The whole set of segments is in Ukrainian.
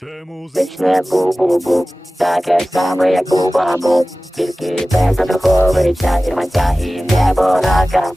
Це музичне бу-бу-бу, таке ж саме, як у бабу, тільки без Андруховича, Ірманця і неборака.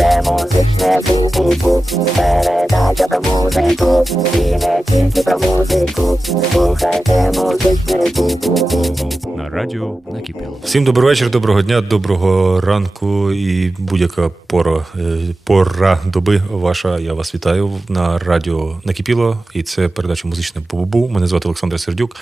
Це музичне бу-бу-бу, передача про музику, і не тільки про музику, слухайте музичне бу-бу-бу. на радіо накипіло. Всім добрий вечір, доброго дня, доброго ранку і будь-яка пора, е, пора доби ваша. Я вас вітаю на радіо Накипіло. І це передача музичне Бубу. Мене звати Олександр Сердюк.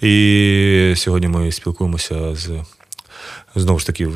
І сьогодні ми спілкуємося з знову ж таки.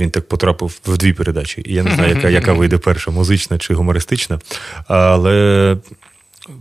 Він так потрапив в дві передачі. І я не знаю, яка, яка вийде перша, музична чи гумористична. Але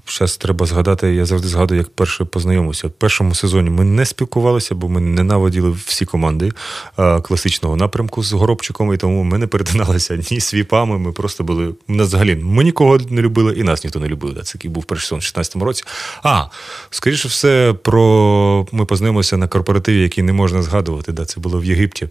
зараз треба згадати, я завжди згадую, як перше познайомився. В першому сезоні ми не спілкувалися, бо ми ненавиділи всі команди а, класичного напрямку з Горобчиком, і тому ми не перетиналися ні свіпами. Ми просто були. Ми взагалі ми нікого не любили, і нас ніхто не любив. Це такий був перший сезон в 16-му році. А, скоріше все, про ми познайомилися на корпоративі, який не можна згадувати. Да. Це було в Єгипті.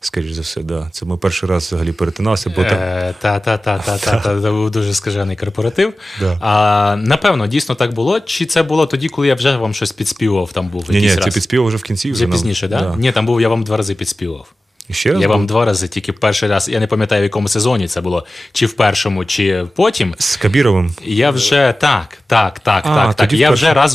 Скоріше за все, да. Це ми перший раз взагалі перетиналися, бо. Е, Та, та, та, та, та, та, був дуже скажений корпоратив. Да. А, напевно, дійсно так було. Чи це було тоді, коли я вже вам щось підспівував? Там був Ні, ні, це підспівав вже в кінці. Вже пізніше, да? Ні, там був, я вам два рази підспівував. Ще Я вам два рази, тільки перший раз. Я не пам'ятаю, в якому сезоні це було, чи в першому, чи потім. З Кабіровим. Я вже так, так, так, А, так, так. Я вже раз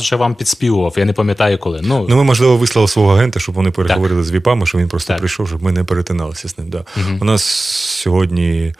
вже вам підспівував. Я не пам'ятаю коли. Ну, Ну, ми, можливо, вислали свого агента, щоб вони переговорили з віпами, щоб він просто Так. прийшов, щоб ми не перетиналися з ним. Да. У нас сьогодні.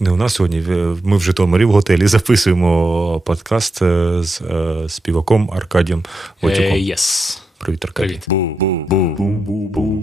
Не, у нас сьогодні. Ми в Житомирі в готелі записуємо подкаст е, з е, співаком Аркадієм е, yes. Привіт, Аркадій.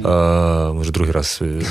А, ми вже другий раз е,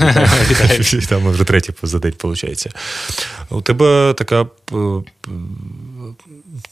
там, ми вже третій за день, виходить. У тебе така е,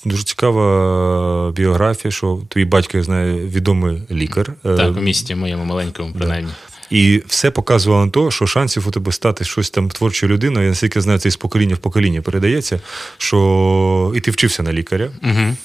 дуже цікава біографія, що твій батько, я знаю, відомий лікар. Е, Так, у місті моєму маленькому, принаймні. І все показувало на те, що шансів у тебе стати щось там творчою людиною, я наскільки знаю, це із покоління в покоління передається, що і ти вчився на лікаря. Угу.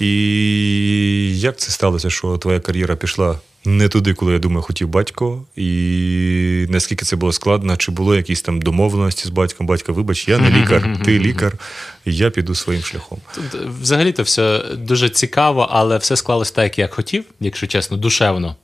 І як це сталося, що твоя кар'єра пішла не туди, коли я думаю, хотів батько, і наскільки це було складно, чи було якісь там домовленості з батьком? Батько, вибач, я не лікар, ти лікар, я піду своїм шляхом. Тут взагалі-то все дуже цікаво, але все склалось так, як хотів, якщо чесно, душевно.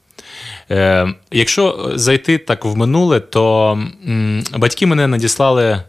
Е, якщо зайти так в минуле, то м, батьки мене надіслали е,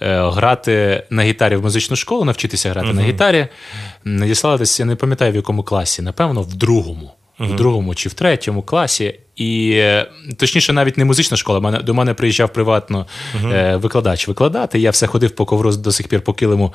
грати на гітарі в музичну школу, навчитися грати на гітарі. Надіслали десь, я не пам'ятаю, в якому класі, напевно, в другому. В другому чи в третьому класі. І е, точніше, навіть не музична школа. До мене приїжджав приватно е, викладач викладати. Я все ходив по ковру до сих пір по килиму,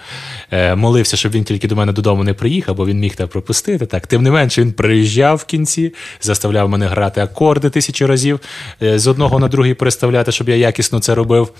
е, молився, щоб він тільки до мене додому не приїхав, бо він міг те пропустити. Так. Тим не менше, він приїжджав в кінці, заставляв мене грати акорди тисячу разів, е, з одного на другий переставляти, щоб я якісно це робив.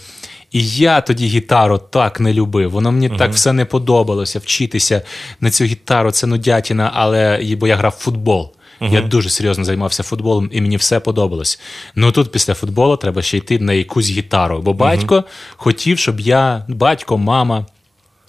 І я тоді гітару так не любив. Воно мені так все не подобалося вчитися на цю гітару. Це нудятіна, але бо я грав в футбол. Я дуже серйозно займався футболом, і мені все подобалось. Ну тут після футболу треба ще йти на якусь гітару. Бо батько хотів, щоб я, батько, мама.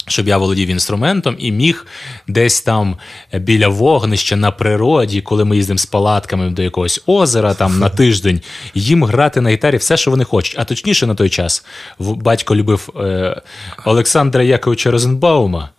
Щоб я володів інструментом і міг десь там біля вогнища на природі, коли ми їздимо з палатками до якогось озера там на тиждень, їм грати на гітарі все, що вони хочуть. А точніше на той час батько любив е, Олександра Яковича Розенбаума,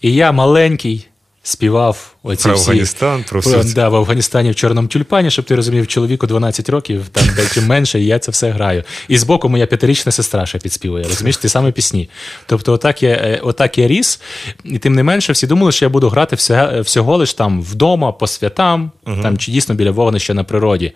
і я маленький. Співав оці Про всі, Афганістан, про все да, в Афганістані в чорному тюльпані, щоб ти розумів, чоловіку 12 років, там дещо менше, і я це все граю. І збоку моя п'ятирічна сестра ще підспівує. Розумієш, ті саме пісні. Тобто, отак я, е, отак я ріс, і тим не менше, всі думали, що я буду грати все, всього лиш там вдома, по святам, там чи дійсно біля вогнища на природі.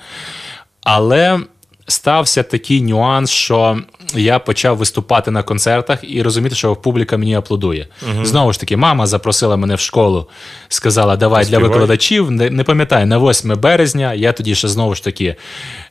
Але стався такий нюанс, що я почав виступати на концертах і розуміти, що публіка мені аплодує. Знову ж таки, мама запросила мене в школу, сказала: давай для викладачів. Не, не пам'ятаю, на 8 березня. Я тоді ще знову ж таки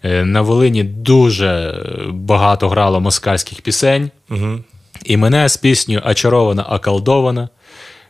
е, на Волині дуже багато грало москальських пісень. І мене з піснею Очарована, околдована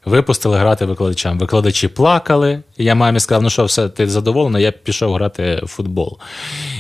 випустили грати викладачам. Викладачі плакали. Я мамі сказав, ну що, все, ти задоволена, я пішов грати в футбол.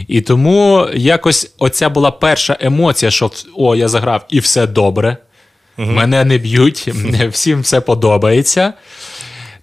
І тому якось оця була перша емоція, що о, я заграв і все добре. Мене не б'ють, всім все подобається.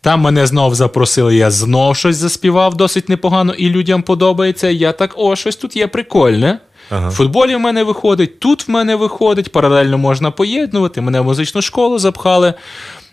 Там мене знов запросили, я знов щось заспівав досить непогано, і людям подобається. Я так, о, щось тут є прикольне. В футболі в мене виходить, тут в мене виходить, паралельно можна поєднувати. Мене в музичну школу запхали.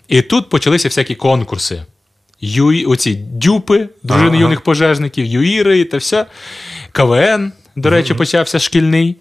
І тут почалися всякі конкурси. Ю... оці дюпи, дружини Ага. юних пожежників, юїри та все. КВН, до речі, почався шкільний.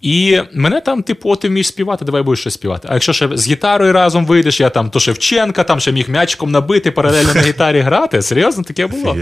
І мене там, типу, ти вмієш співати, давай будеш щось співати. А якщо ще з гітарою разом вийдеш, я там то Шевченка, там ще міг м'ячиком набити, паралельно на гітарі грати. Серйозно таке було?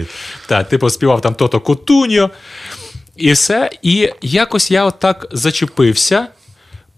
Так, типу, співав там то-то Кутуньо. І все. І якось я отак зачепився.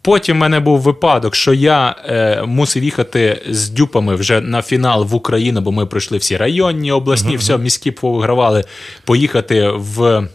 Потім в мене був випадок, що я е, мусив їхати з дюпами вже на фінал в Україну, бо ми пройшли всі районні, обласні, все, міські повигравали. Поїхати в,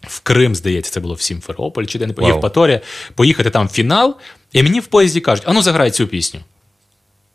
в Крим, здається, це було в Сімферополь, чи де не. Євпаторія, поїхати там в фінал, і мені в поїзді кажуть: а ну заграй цю пісню.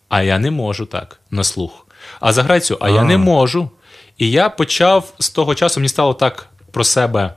А я не можу так на слух. А заграй цю, а я не можу. І я почав з того часу, мені стало так про себе.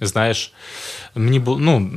Знаєш, мені було ну,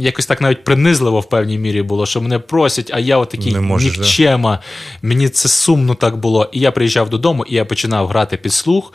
якось так навіть принизливо в певній мірі було, що мене просять, а я отакий можеш, да? нікчема. Мені це сумно так було. І я приїжджав додому, і я починав грати під слух.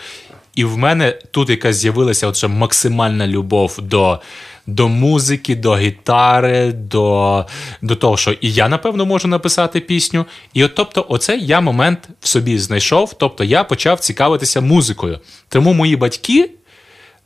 І в мене тут якась з'явилася от максимальна любов до, до музики, до гітари, до, до того, що і я, напевно, можу написати пісню. І от, тобто, оцей я момент в собі знайшов. Тобто я почав цікавитися музикою. Тому мої батьки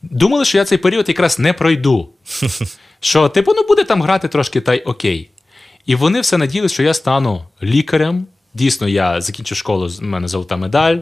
думали, що я цей період якраз не пройду. Що, типу, ну буде там грати трошки, та й окей. І вони все надіялися, що я стану лікарем. Дійсно, я закінчив школу, з мене золота медаль,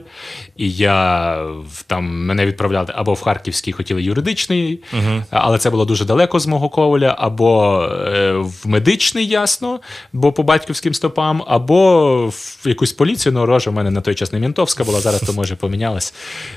і я в- там мене відправляли або в Харківський хотіли юридичний, але це було дуже далеко з мого коваля, або е, в медичний, ясно, бо по батьківським стопам, або в якусь поліцію, ну рожа в мене на той час не Мінтовська була, зараз то може помінялась.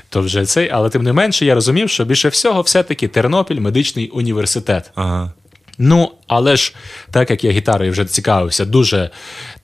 То вже цей, але тим не менше, я розумів, що більше всього, все-таки Тернопіль медичний університет. Ага. Ну, але ж так як я гітарою вже цікавився дуже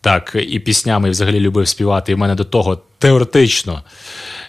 так, і піснями, і взагалі любив співати, і в мене до того теоретично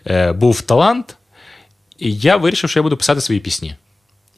е, був талант, і я вирішив, що я буду писати свої пісні.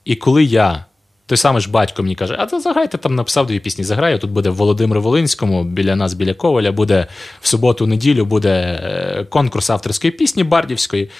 І коли я, той самий ж батько мені каже, а то заграйте там написав дві пісні, заграю. Тут буде в Володимиру Волинському, біля нас, біля Коваля, буде в суботу-неділю буде е, конкурс авторської пісні Бардівської.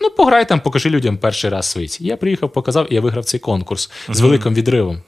Ну, пограй там, покажи людям перший раз свої. Я приїхав, показав, і я виграв цей конкурс з великим відривом.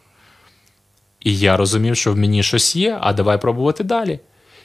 І я розумів, що в мені щось є, а давай пробувати далі.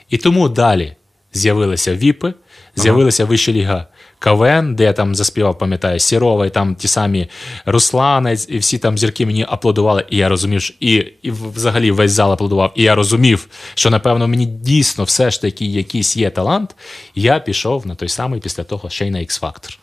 І тому далі з'явилися віпи, з'явилася вища ліга КВН, де я там заспівав, пам'ятаю, Сірова, і там ті самі Русланець, і всі там зірки мені аплодували. І я розумів, що і, і взагалі весь зал аплодував. І я розумів, що напевно мені дійсно все ж таки якийсь є талант. Я пішов на той самий після того ще й на X-Factor.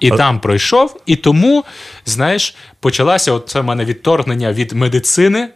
І там пройшов, і тому, знаєш, почалося от це в мене відторгнення від медицини,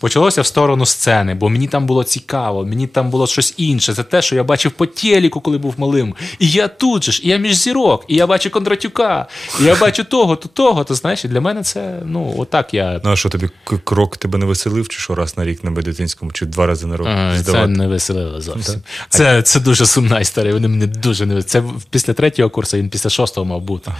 почалося в сторону сцени, бо мені там було цікаво, мені там було щось інше. Це те, що я бачив по телеку, коли був малим. І я тут же ж, і я між зірок, і я бачу Кондратюка, і я бачу того, то того. То знаєш, і для мене це ну отак я. Ну а що тобі крок тебе не веселив, чи що раз на рік на медицинському, чи два рази на рік А, Це не веселило зовсім. Це, це дуже сумна історія. Вони мене дуже не Це після третього курсу, він після шостого мав бути.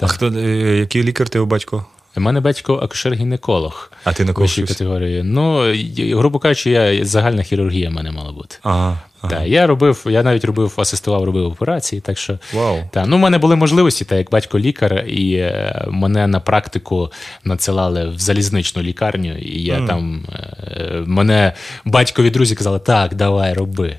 А хто е, який лікар ти батько? У мене батько акушер-гінеколог. А ти на кого вищої категорії. Ну, грубо кажучи, я загальна хірургія в мене мала бути. Ага. ага. Так, я робив, я навіть робив, асистував, робив операції. Так що Вау. та, ну, в мене були можливості, так як батько лікар, і е, мене на практику надсилали в залізничну лікарню, і я там е, мене батькові друзі казали, так, давай, роби.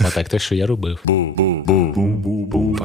Отак, так що я робив.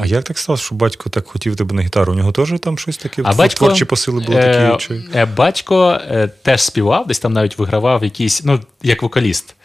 А як так сталося, що батько так хотів тебе на гітару? У нього теж там щось таке А батько, творчі посили були е, такі? Чи... е, батько е, теж співав, десь там навіть вигравав якийсь, ну, як вокаліст.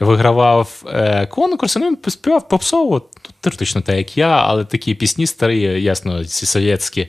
Вигравав е, конкурси, ну, він співав попсово, ну, теоретично так, як я, але такі пісні старі, ясно, ці совєтські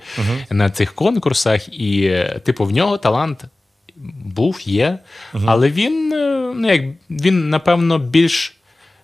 на цих конкурсах. І, е, типу, в нього талант був, є, але він, е, ну, як, він, напевно, більш,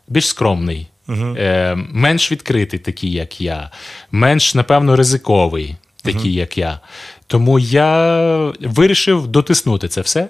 більш скромний. Е, менш відкритий, такий, як я, менш, напевно, ризиковий, такий, як я. Тому я вирішив дотиснути це все.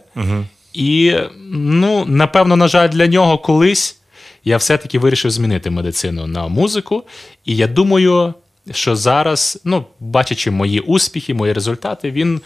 І, ну, напевно, на жаль, для нього колись я все-таки вирішив змінити медицину на музику. І я думаю, що зараз, ну, бачачи мої успіхи, мої результати, він,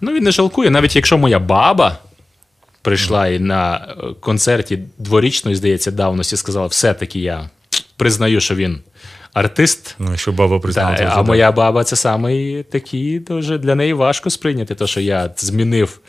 ну, він не жалкує. Навіть якщо моя баба прийшла і на е, концерті дворічної, здається, давності сказала, все-таки я признаю, що він артист. Ну, якщо баба признала, то а моя баба це саме такий, дуже для неї важко сприйняти, те, що я змінив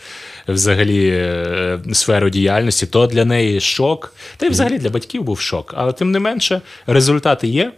взагалі е, сферу діяльності, то для неї шок. Та й взагалі для батьків був шок. Але тим не менше, результати є.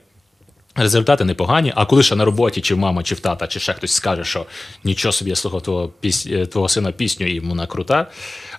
Результати непогані, а коли ще на роботі, чи мама, чи в тата, чи ще хтось скаже, що нічого собі я слухав твого піс... е, твого сина пісню, і вона крута.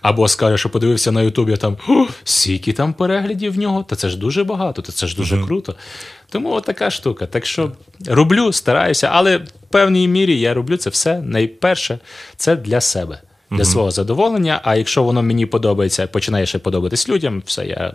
Або скаже, що подивився на Ютубі там скільки там переглядів в нього, та це ж дуже багато, та це ж дуже круто. Тому от така штука. Так що роблю, стараюся, але в певній мірі я роблю це все найперше, це для себе, для свого задоволення. А якщо воно мені подобається, починає ще подобатись людям, все я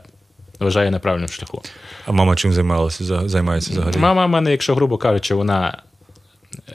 вважаю на правильному шляху. А мама чим займалася займається взагалі? Мама в мене, якщо грубо кажучи, вона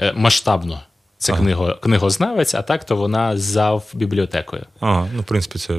е, масштабно. Це книго, книгознавець, а так то вона зав бібліотекою. Ага, ну, в принципі, це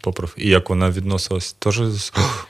попроф. І як вона відносилась? Теж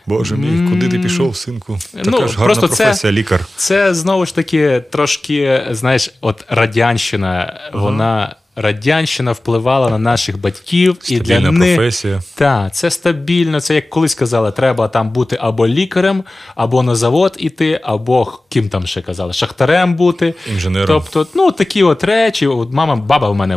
Боже мій, куди ти пішов, синку? Така Ну, ж гарна просто це- професія, лікар. Це знову ж таки трошки, знаєш, от радянщина, вона радянщина впливала на наших батьків і для них професія. Так, це стабільно. Це як колись казали, треба там бути або лікарем, або на завод іти, або ким там ще казали, шахтарем бути. Інженером. Тобто, ну такі от речі. От мама, баба в мене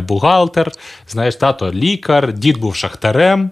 бухгалтер, знаєш, тато лікар, дід був шахтарем.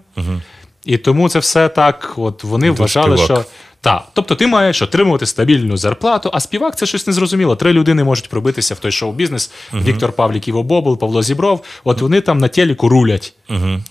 І тому це все так. От вони До вважали, співак. що. Так, тобто ти маєш отримувати стабільну зарплату, а співак це щось незрозуміло. Три людини можуть пробитися в той шоу-бізнес. Віктор Павлік Іво Бобул, Павло Зібров. От вони там на телеку рулять.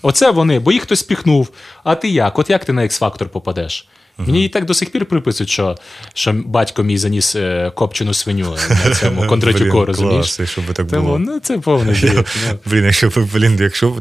Оце вони, бо їх хтось піхнув. А ти як? От як ти на X-Factor попадеш? Мені і так до сих пір приписують, що, що батько мій заніс е, копчену свиню на цьому Кондратюку, розумієш? клас, і щоб так Тому було. ну, це повний бред. ну. Блін, якщо ви, блін, якщо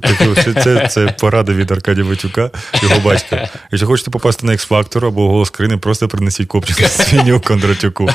це, це, порада від Аркадія Батюка, його батька. Якщо хочете попасти на X-Factor або голос країни, просто принесіть копчену свиню Кондратюку.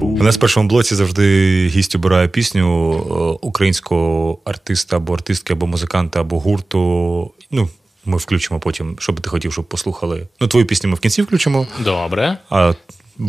У нас в першому блоці завжди гість обирає пісню е, українського артиста або артистки, або музиканта, або гурту. Ну, ми включимо потім, що би ти хотів, щоб послухали. Ну, твою пісню ми в кінці включимо. Добре. А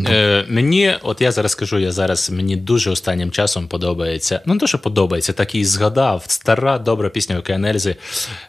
Е, мені, от я зараз скажу, я зараз мені дуже останнім часом подобається. Ну, не то, що подобається, так і згадав. Стара добра пісня Океанельзи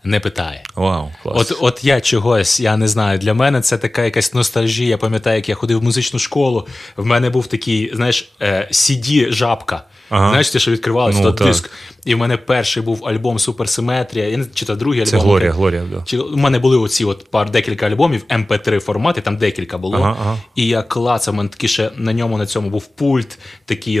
не питає. вау, клас. От, от я чогось, я не знаю. Для мене це така якась ностальжія. Я пам'ятаю, як я ходив в музичну школу. В мене був такий, знаєш, е, CD-жабка. Ага. Знаєш, ті, що відкривалося, Ну, ну, диск. І в мене перший був альбом Суперсиметрія. Я не чи це другий Це альбом. Глорія, Глорія, да. Чи у мене були оці от пар декілька альбомів, MP3 формати, там декілька було. Ага, ага. І я клацав, мене такий ще на ньому на цьому був пульт, такий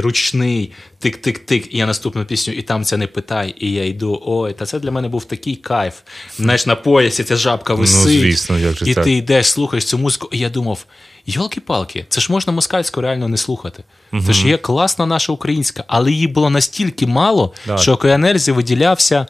ручний, тик-тик-тик. І я наступну пісню, і там це не питай. І я йду. Ой, та це для мене був такий кайф. Знаєш, на поясі ця жабка висить. Ну, звісно, як же і так. ти йдеш, слухаєш цю музику. І я думав. Йолки-палки, це ж можна москальську реально не слухати. Це ж є класна наша українська, але її було настільки мало, Да. що Океанельзі виділявся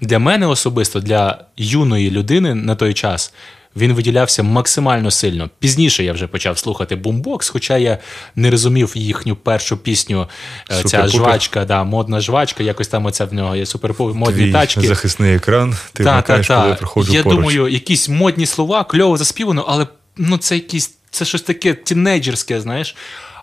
для мене особисто, для юної людини на той час. Він виділявся максимально сильно. Пізніше я вже почав слухати бумбокс, хоча я не розумів їхню першу пісню. е, Ця Супер-пупер. жвачка, да, модна жвачка, якось там оця в нього є супер модні Твій тачки. захисний екран, ти Та, та, вмикаєш, коли я проходжу Я поруч. думаю, якісь модні слова, кльово заспівано, але ну це якісь це щось таке тінейджерське, знаєш.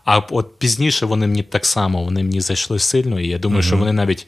А от пізніше вони мені так само вони мені зайшли сильно, і я думаю, що вони навіть.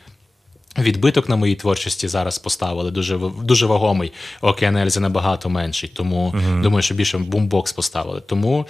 Відбиток на моїй творчості зараз поставили дуже дуже вагомий. Океанельзи набагато менший. Тому думаю, що більше бумбокс поставили. Тому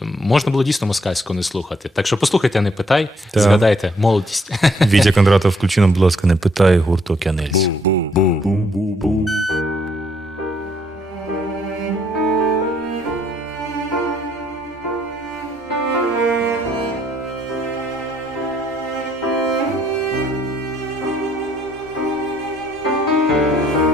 можна було дійсно москальську не слухати. Так що послухайте, не питай, Так. згадайте молодість. Вітя Кондратов, включи нам, будь ласка, не питай гурт Океанельс. Не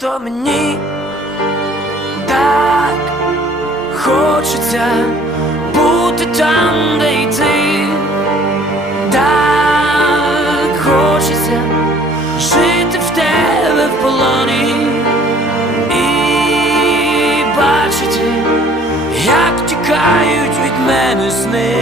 Просто мені так хочеться бути там, де й ти. Так хочеться жити в тебе в полоні і бачити, як тікають від мене сни.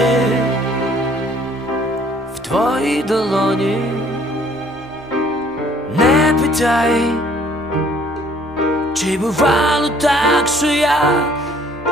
долоні, не питай, чи бувало так, що я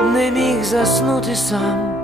не міг заснути сам.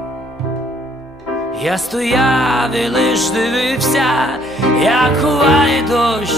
Я стояв і лиш дивився, як ховає дощ.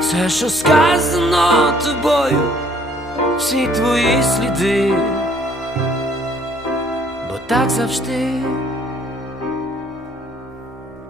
Все, що сказано тобою, всі твої сліди, бо так завжди.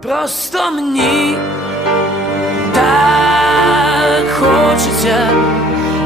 Просто мені хочеться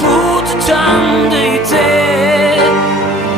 бути там, де йти,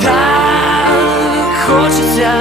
так хочеться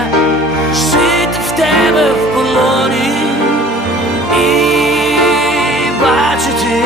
жити в тебе в полоні і бачити,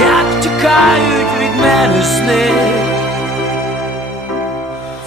як тікають від мене сни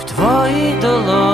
в твоїй долоні.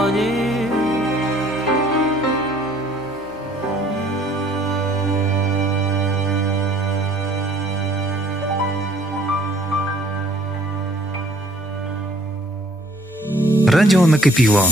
Радіо накипіло.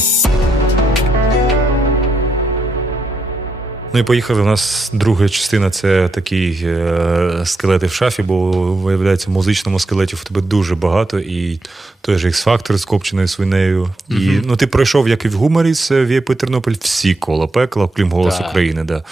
Ну і поїхали. У нас друга частина це такі е, скелети в шафі, бо виявляється, в музичному скелеті в тебе дуже багато, і той же X-Factor з копченою свинею. І ну, ти пройшов, як і в гуморі, це в Тернопіль, всі коло пекла, крім голос Так. України. Да.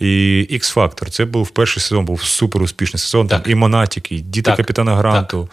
І X-Factor, це був перший сезон, був супер успішний сезон. Там і Монатік, і діти Так. капітана Гранту.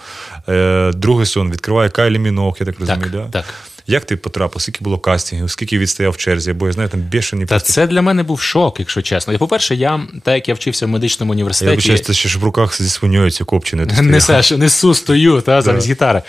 Е, другий сезон відкриває Кайлі Мінох, я так розумію. да? так. Як ти потрапив? Скільки було кастингів, скільки відстояв в черзі? Бо я знаю, там бешені Та це для мене був шок, якщо чесно. І, по-перше, я, так як я вчився в медичному Я університеті. вибачаюсь, це ще ж в руках зі свиньою ці стояв. Несеш, несу, стою, та, замість гітари.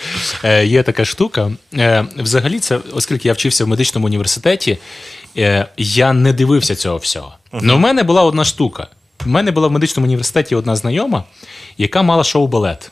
Е, є така штука. Е, взагалі, це, оскільки я вчився в медичному університеті, е, я не дивився цього всього. Ну, в мене була одна штука. У мене була в медичному університеті одна знайома, яка мала шоу-балет.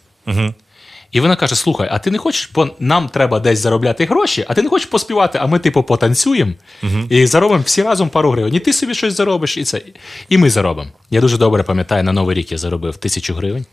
І вона каже: слухай, а ти не хочеш, бо нам треба десь заробляти гроші, а ти не хочеш поспівати, а ми, типу, потанцюємо і заробимо всі разом пару гривень. І ти собі щось заробиш, і це. І ми заробимо. Я дуже добре пам'ятаю, на Новий рік я заробив тисячу гривень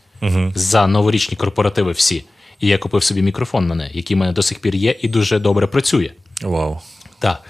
за новорічні корпоративи всі. І я купив собі мікрофон на неї, який в мене до сих пір є і дуже добре працює. Вау. Так.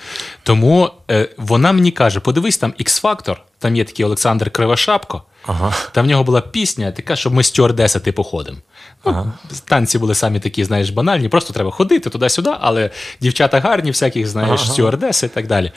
Тому е, вона мені каже: подивись, там X-Factor, там є такий Олександр Кривошапко. Ага. Там в нього була пісня, така, що ми стюардеси типу ходимо. Ну, Танці були самі такі, знаєш, банальні, просто треба ходити туди-сюди, але дівчата гарні, всяких, знаєш, стюардеси і так далі.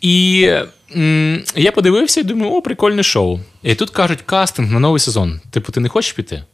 І м, я подивився і думаю, о, прикольне шоу. І тут кажуть, кастинг на новий сезон. Типу, ти не хочеш піти?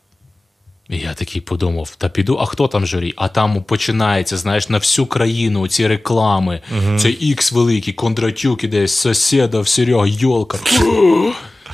І я такий подумав: та піду, а хто там журі? А там починається, знаєш, на всю країну ці реклами. Це Ікс великий, Кондратюк іде, Сосєдов, Серега, Йолка.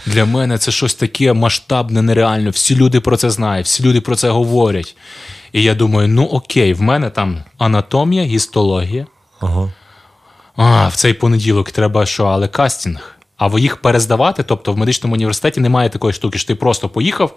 Для мене це щось таке масштабне, нереально. Всі люди про це знають, всі люди про це говорять. І я думаю, ну окей, в мене там анатомія, гістологія. Ага. А, в цей понеділок треба що, але кастинг. А ви їх перездавати, тобто в медичному університеті немає такої штуки, що ти просто поїхав,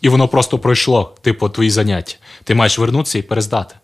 і воно просто пройшло, типу, твої заняття. Ти маєш вернутися і перездати.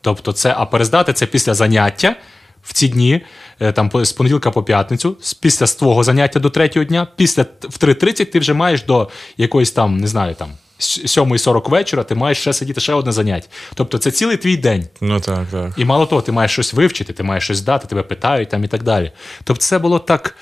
Тобто, це, а перездати це після заняття в ці дні, е, там з понеділка по п'ятницю, після з твого заняття до третього дня, після в 3.30 ти вже маєш до якоїсь там, не знаю, там. 7.40 вечора ти маєш ще сидіти ще одне заняття. Тобто це цілий твій день. Ну так, так. І мало того, ти маєш щось вивчити, ти маєш щось дати, тебе питають там і так далі. Тобто це було так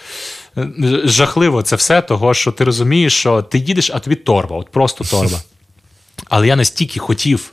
е, жахливо, це все, того, що ти розумієш, що ти їдеш, а тобі торба, от просто торба. Але я настільки хотів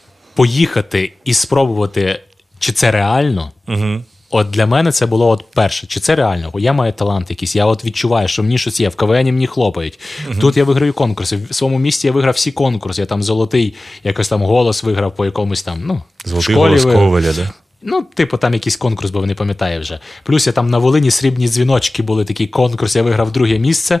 поїхати і спробувати, чи це реально. Угу. От для мене це було от перше, чи це реально? Я маю талант якийсь, я от відчуваю, що мені щось є, в КВН мені хлопають. Тут я виграю конкурси. В своєму місті я виграв всі конкурси. Я там золотий, якось там голос виграв по якомусь там. ну, Золотий школі голос. Коваля, да? Ну, типу, там якийсь конкурс, бо не пам'ятаю вже. Плюс я там на Волині срібні дзвіночки були такий конкурс, я виграв друге місце.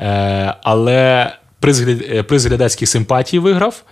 Е, але приз, е, глядацьких симпатій виграв.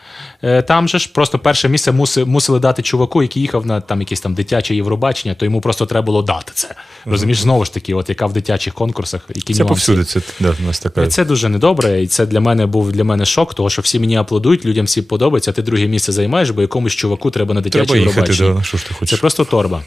Е, там же ж просто перше місце мусили дати чуваку, який їхав на там якесь там дитяче Євробачення, то йому просто треба було дати це. Розумієш, знову ж таки, от яка в дитячих конкурсах, які Це нюанси. повсюди, це да, у нас така. І Це дуже недобре, і це для мене був для мене шок, того що всі мені аплодують, людям всі подобається, а ти друге місце займаєш, бо якомусь чуваку треба на дитяче Треба їхати, Євробачення. да, що ж ти хочеш? Це просто торба.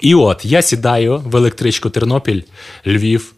І от я сідаю в електричку Тернопіль, Львів.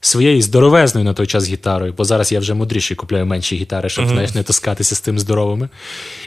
Своєю здоровезною на той час гітарою, бо зараз я вже мудріший купляю менші гітари, щоб знаєш, не таскатися з тим здоровими.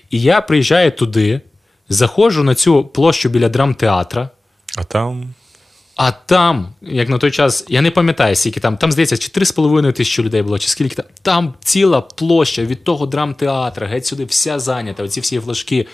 І я приїжджаю туди, заходжу на цю площу біля драмтеатра, А там А там, як на той час, я не пам'ятаю, скільки там, там здається, чи 3,5 тисячі людей було, чи скільки там. Там ціла площа від того драмтеатра, геть сюди вся зайнята, оці всі флажки,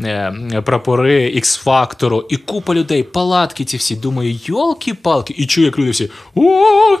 е, прапори, X-фактору, і купа людей, палатки ці всі. Думаю, йолки-палки, і чую, як люди всі. О!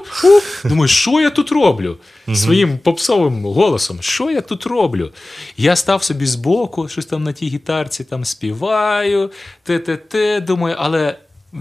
Думаю, що я тут роблю? Своїм попсовим голосом, що я тут роблю? Я став собі збоку, щось там на тій гітарці там співаю, те-те-те, думаю, але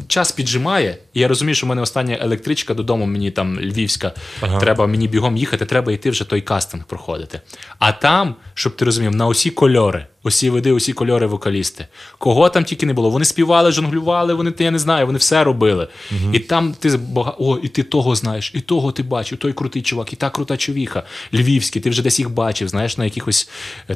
час піджимає, і я розумію, що в мене остання електричка додому, мені там львівська, треба мені бігом їхати, треба йти вже той кастинг проходити. А там, щоб ти розумів, на усі кольори, усі види, усі кольори вокалісти. Кого там тільки не було. Вони співали, жонглювали, вони я не знаю, вони все робили. І там ти бага... о, і ти того знаєш, і того ти бачив, той крутий чувак, і та крута човіха, львівські, ти вже десь їх бачив, знаєш, на якихось е,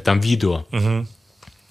там відео.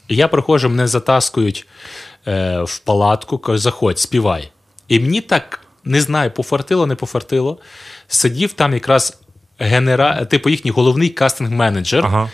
І я проходжу, мене затаскують е, в палатку, кажуть, заходь, співай. І мені так не знаю, пофартило, не пофартило. Сидів там якраз генера... типу їхній головний кастинг-менеджер. Ага.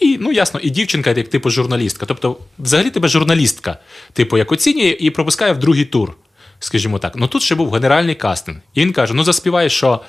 І, ну, ясно, і дівчинка, як типу журналістка. Тобто, взагалі тебе журналістка, типу, як оцінює і пропускає в другий тур, скажімо так. Ну тут ще був генеральний кастинг. І він каже: ну заспівай, що,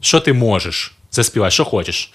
що ти можеш. Заспівай, що хочеш.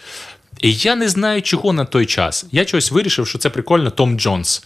І я не знаю, чого на той час. Я чогось вирішив, що це прикольно Том Джонс,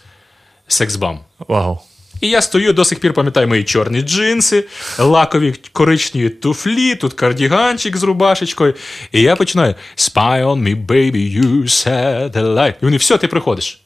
сексбам. Вау. І я стою до сих пір пам'ятаю мої чорні джинси, лакові коричневі туфлі, тут кардіганчик з рубашечкою. І я починаю Spy on me, baby, you said the light. І вони, все, ти приходиш.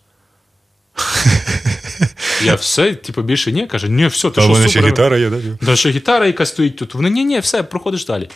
Я все, типу, більше ні, каже, ні, все, ти що мене ще гітара є, да? Ще гітара, яка стоїть тут. Вони ні, ні, все, проходиш далі.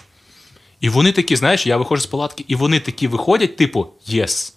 І вони такі, знаєш, я виходжу з палатки, і вони такі виходять, типу, єс.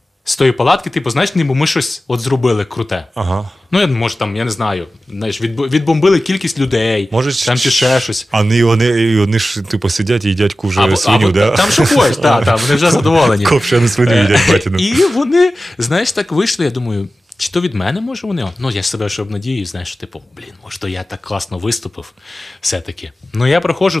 З тої палатки, типу, знаєш, ніби ми щось от зробили круте. Ага. Ну, я може там, я не знаю, знаєш, відбомбили кількість людей, Може, там чи ще щось. А вони, вони, вони ж типу сидять і їдять Або- свиню, або да? Там що хочеш, так, так, вони вже задоволені. Копчену свиню їдять батіну. І вони, знаєш, так вийшли, я думаю, чи то від мене може вони? Ну, я себе ще обнадію, знаєш, що, типу, блін, може, то я так класно виступив все-таки. Ну, я проходжу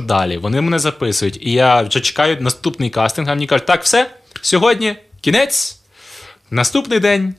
далі, вони мене записують, і я вже чекаю наступний кастинг, а мені кажуть, так, все, сьогодні кінець, наступний день,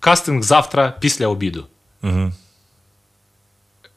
кастинг завтра після обіду. Угу.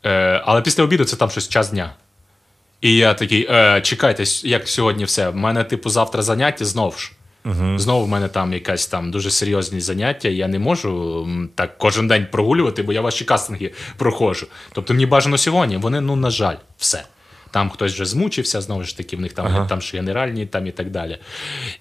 Е, але після обіду це там щось час дня. І я такий, е, чекайте, як сьогодні все. В мене, типу, завтра заняття знов ж. Знову в мене там якась там дуже серйозні заняття. Я не можу так кожен день прогулювати, бо я ваші кастинги проходжу. Тобто мені бажано сьогодні. Вони, ну, на жаль, все. Там хтось вже змучився, знову ж таки, в них там, там ж генеральні там і так далі.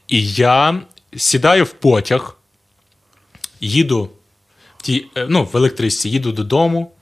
І я сідаю в потяг, їду в тій, е, ну, в електричці, їду додому.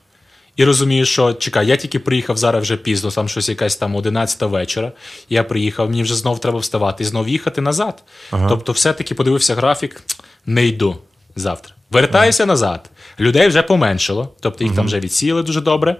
І розумію, що чекай, я тільки приїхав зараз вже пізно, там щось якась там 11 вечора. Я приїхав, мені вже знов треба вставати і знов їхати назад. Тобто, все-таки подивився графік, не йду завтра. Вертаюся назад. Людей вже поменшало, тобто їх там вже відсіяли дуже добре.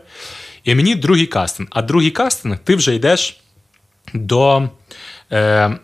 І мені другий кастинг. А другий кастинг ти вже йдеш до е,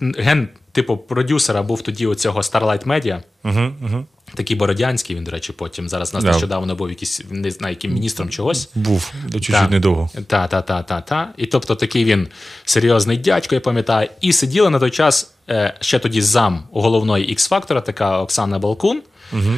ген, типу, продюсера був тоді у цього Starlight Media. Угу, угу. Такий Бородянський, він, до речі, потім зараз нас Да. нещодавно був якийсь, не знаю, яким міністром чогось. Був чуть-чуть Та. недовго. Та, та, та, та, та. І тобто такий він серйозний дядько, я пам'ятаю. І сиділа на той час е, ще тоді зам головної X-фактора, така Оксана Балкун. Угу.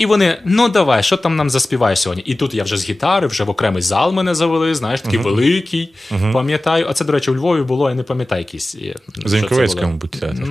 І вони, ну давай, що там нам заспіває сьогодні? І тут я вже з гітари, вже в окремий зал мене завели, знаєш, такий великий. Пам'ятаю. А це, до речі, у Львові було, я не пам'ятаю. Зеньковецькому, це Заньковецька, було. мабуть, театр.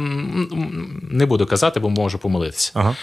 Не буду казати, бо можу помилитися. Ага.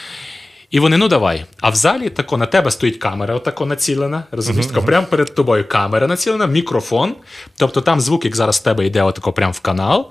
І вони, ну давай. А в залі тако на тебе стоїть камера, отако націлена. Розумієш, тако прямо перед тобою камера націлена, мікрофон. Тобто там звук, як зараз в тебе йде, отако прямо в канал.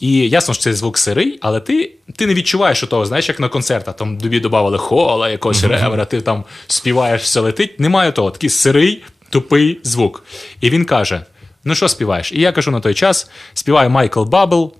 І ясно, що цей звук сирий, але ти, ти не відчуваєш того, знаєш, як на концертах. Там тобі додавали хола, якогось ревера, ти там співаєш, все летить. Немає того, такий сирий, тупий звук. І він каже: Ну що співаєш? І я кажу на той час: співаю Майкл Бабл,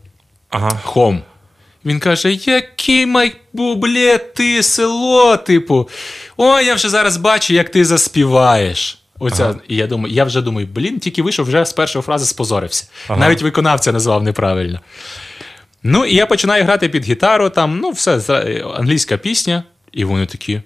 Ага. Він каже: який май бублє, ти село, типу. О, я вже зараз бачу, як ти заспіваєш. Оця, І я думаю, я вже думаю, блін, тільки вийшов, вже з першої фрази спозорився. Навіть виконавця назвав неправильно. Ну, і я починаю грати під гітару, там, ну, все, англійська пісня, і вони такі.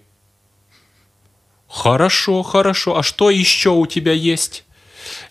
Хорошо, хорошо, а що іще у тебе є?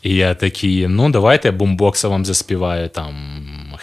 І я такий, ну давайте бумбокса вам заспіваю, там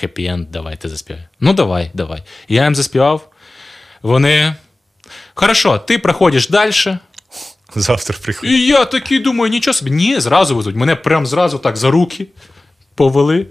хеппі-енд давайте заспіваю. Ну, давай, давай. Я їм заспівав. Вони. Хорошо, ти проходиш далі. Завтра приходь. І я такий думаю, нічого собі. Ні, зразу везуть. Мене прям зразу так за руки повели.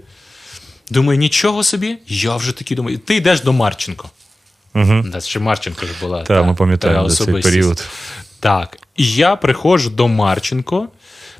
Думаю, нічого собі. Я вже такий думаю, ти йдеш до Марченко. Угу. Да, ще Марченко ж була. Та, ми пам'ятаємо та цей період. Так. І я приходжу до Марченко.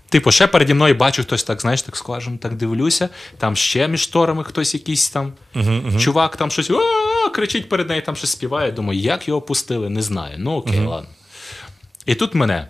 Типу, ще переді мною бачу хтось так, знаєш, так скважем, так дивлюся. Там ще між шторами хтось якийсь там чувак там щось кричить перед нею, там щось співає. Думаю, як його пустили, не знаю. Ну окей, ладно. І тут мене.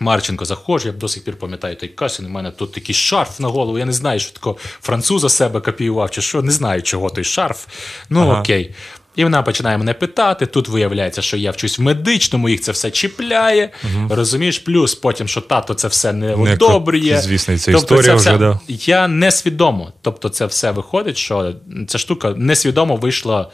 Марченко заходжу, я до сих пір пам'ятаю той касін, у мене тут такий шарф на голову. Я не знаю, що такого француза себе копіював, чи що, не знаю, чого той шарф. Ну окей. І вона починає мене питати. Тут виявляється, що я вчусь в медичному, їх це все чіпляє. Розумієш, плюс потім, що тато це все не, одобрює. звісно, це тобто історія це все, да. Я несвідомо. Тобто, це все виходить, що ця штука несвідомо вийшла,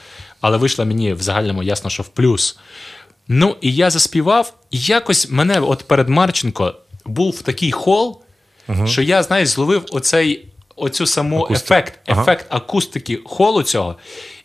але вийшла мені в загальному ясно, що в плюс. Ну, і я заспівав, і якось мене от перед Марченко був такий хол, що я, знаєш, зловив оцей, оцю саму ефект, ефект акустики холу цього.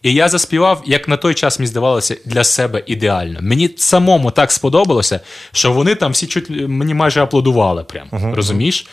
І я заспівав, як на той час мені здавалося, для себе ідеально. Мені самому так сподобалося, що вони там всі чуть мені майже аплодували. Прям, розумієш?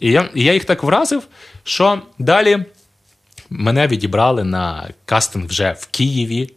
І я, і я їх так вразив, що далі мене відібрали на кастинг вже в Києві.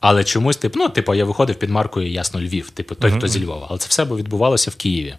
Але чомусь, типу, ну, типу, я виходив під маркою Ясно Львів, типу, той, хто зі Львова. Але це все відбувалося в Києві.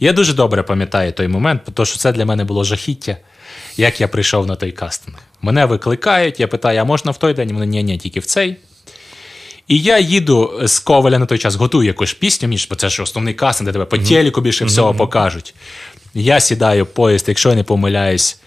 Я дуже добре пам'ятаю той момент, тому що це для мене було жахіття, як я прийшов на той кастинг. Мене викликають, я питаю, а можна в той день? Вони ні, ні, тільки в цей. І я їду з Коваля на той час, готую якусь пісню, між, бо це ж основний кастинг, де тебе по телеку більше всього покажуть. Я сідаю в поїзд, якщо я не помиляюсь.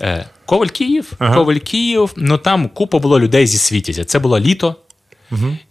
Е, Коваль Київ, Коваль Київ. Ну там купа було людей зі Світязя. Це було літо.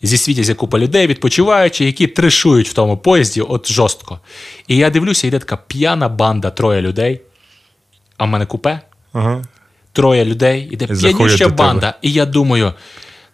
Зі Світязя купа людей, відпочиваючи, які трешують в тому поїзді, от жорстко. І я дивлюся, йде така п'яна банда, троє людей. А в мене купе. Ага. Троє людей, іде тебе. банда. І я думаю,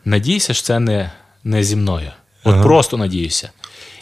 надійся, що це не, не зі мною. От просто надіюся.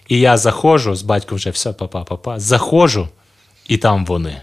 І я заходжу з батьком вже все, папа, папа. Заходжу, і там вони.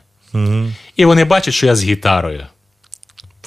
І вони бачать, що я з гітарою.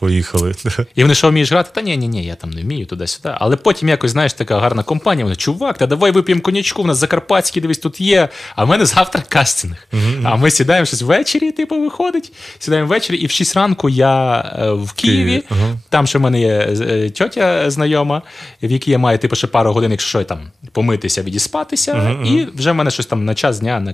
Поїхали. І вони що вмієш грати? Та ні, ні, ні, я там не вмію туди-сюди. Але потім якось, знаєш, така гарна компанія. Вони, чувак, та давай вип'ємо конячку, в нас закарпатський, дивись, тут є. А в мене завтра кастинг. А ми сідаємо щось ввечері, типу, виходить. Сідаємо ввечері, і в 6 ранку я е, в Києві. Ага. Там ще в мене є е, тьотя знайома, в якій я маю типу, ще пару годин, якщо що, там помитися, відіспатися, і вже в мене щось там на час дня на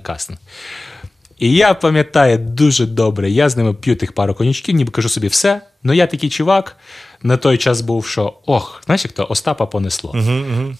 кастинг. І я пам'ятаю дуже добре, я з ними п'ю тих пару конячків, ніби кажу собі все. Ну я такий чувак на той час був, що ох, знаєш, як то Остапа понесло.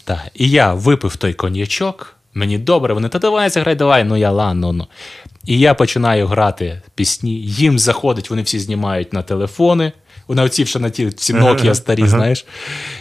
Так. І я випив той конячок, мені добре, вони та давай заграй, давай, ну я ладно. Ну. І я починаю грати пісні, їм заходить, вони всі знімають на телефони. Ще на ті ці Nokia старі, знаєш,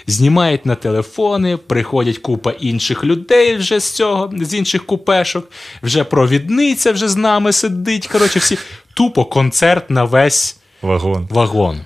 знімають на телефони, приходять купа інших людей вже з цього, з інших купешок, вже провідниця вже з нами сидить. Коротше, всі тупо концерт на весь Вагон. вагон.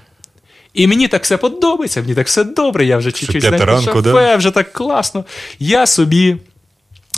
І мені так все подобається, мені так все добре, я вже чуть-чуть шафе, вже так класно. Я собі,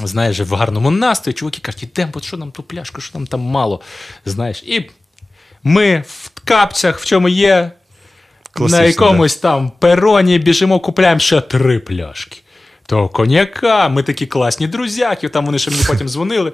знаєш, в гарному настрої, чуваки кажуть, ідемо, от що нам ту пляшку, що нам там мало. Знаєш, і ми в капцях, в чому є, Класично, на якомусь там пероні біжимо, купляємо ще три пляшки. То коньяка, ми такі класні друзяки, там вони ще мені потім дзвонили.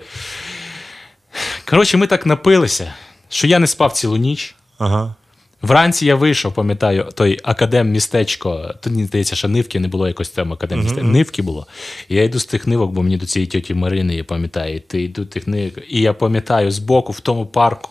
Коротше, ми так напилися, що я не спав цілу ніч. Ага. Вранці я вийшов, пам'ятаю, той академ містечко. Тут мені здається, що нивки не було якось там академ містечко. Нивки було. І я йду з тих нивок, бо мені до цієї тьоті Марини, я пам'ятаю, ти йду тих нивок. І я пам'ятаю збоку в тому парку.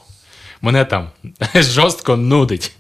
Мене там жорстко нудить.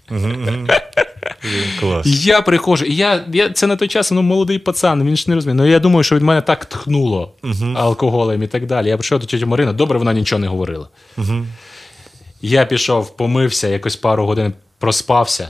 Клас. Я приходжу, і я, я це на той час ну, молодий пацан, він ж не розуміє. Ну я думаю, що від мене так тхнуло алкоголем і так далі. Я прийшов до тіті Марини, добре, вона нічого не говорила. Я пішов, помився, якось пару годин проспався.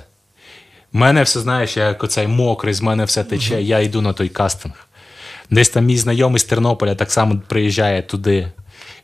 Мене все, знаєш, я як оцей мокрий, з мене все тече, я йду на той кастинг. Десь там мій знайомий з Тернополя так само приїжджає туди.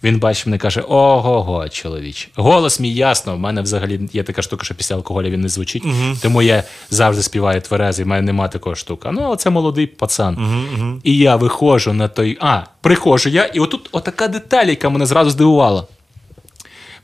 Він бачить мене і каже: ого-го, чоловіч. Голос мій ясно. В мене взагалі є така штука, що після алкоголю він не звучить. Тому я завжди співаю тверезий, в мене нема такої штуки. Ну, але це молодий пацан. І я виходжу на той. А, приходжу я, і отут отака деталь, яка мене зразу здивувала.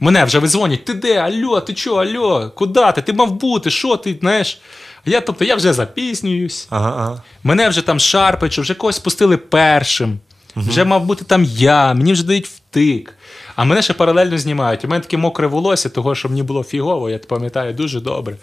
Мене вже визвонять, ти де? Алло, ти чо, алло, куди ти? Ти мав бути, що ти, знаєш? Я, тобто, я вже запіснююсь. Ага, ага. Мене вже там шарпають, що вже когось спустили першим. Вже мав бути там я, мені вже дають втик. А мене ще паралельно знімають. У мене таке мокре волосся, того, що мені було фігово, я пам'ятаю дуже добре.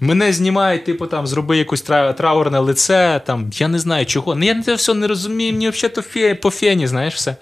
Мене знімають, типу, там, зроби якусь тра- траурне лице, там, я не знаю чого. Ну, я це все не розумію, мені взагалі то по фені, знаєш все.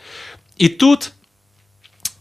І тут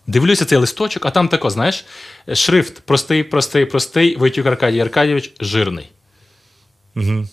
дивлюся цей листочок, а там тако, знаєш, шрифт простий, простий, простий, Войтюк Аркадій Аркадійович жирний. Угу.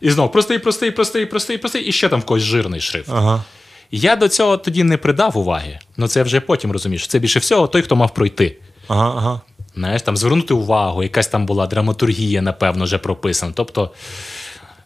І знов простий, простий, простий, простий, простий, і ще там в когось жирний шрифт. Ага. Я до цього тоді не придав уваги, але це вже потім розумієш. Це більше всього той, хто мав пройти. Ага, ага. Знаєш, там звернути увагу, якась там була драматургія, напевно, вже прописана. Тобто,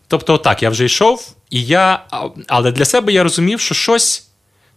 тобто, так, я вже йшов, і я. Але для себе я розумів, що щось,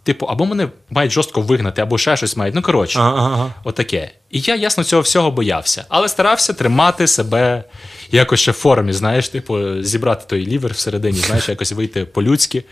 типу, або мене мають жорстко вигнати, або ще щось мають. Ну, коротше, Ага, ага, отаке. І я ясно цього всього боявся. Але старався тримати себе якось ще в формі, знаєш, типу, зібрати той лівер всередині, знаєш, якось вийти по-людськи.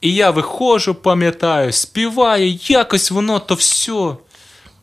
І я виходжу, пам'ятаю, співаю, якось воно то все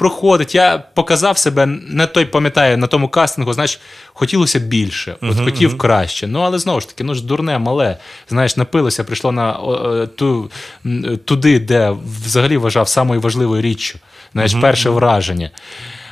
проходить. Я показав себе не той, пам'ятаю, на тому кастингу, знаєш, хотілося більше, от хотів краще. Ну, але знову ж таки, ну ж дурне, мале. Знаєш, напилося, прийшло на ту, туди, де взагалі вважав самою важливою річчю. Знаєш, перше враження.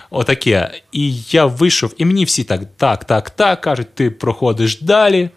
Отаке. І я вийшов, і мені всі так, так, так, так, кажуть, ти проходиш далі.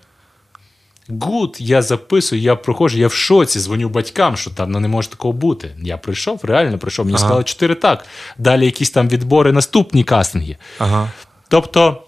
Гуд, я записую, я проходжу, я в шоці, дзвоню батькам, що там ну, не може такого бути. Я прийшов, реально прийшов. Мені сказали чотири так. Далі якісь там відбори, наступні кастинги. Ага. Тобто,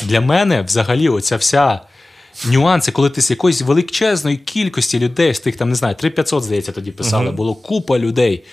для мене взагалі оця вся нюанси, коли ти з якоїсь величезної кількості людей, з тих там, не знаю, 3500, здається, тоді писали, було купа людей.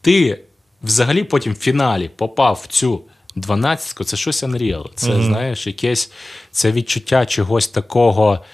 Ти взагалі потім в фіналі попав в цю дванадцятку, це щось unreal. Це, знаєш, якесь це відчуття чогось такого,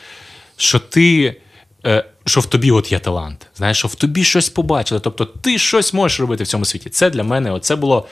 що ти. е, Що в тобі от є талант, знаєш, що в тобі щось побачили. Тобто ти щось можеш робити в цьому світі. Це для мене, оце це було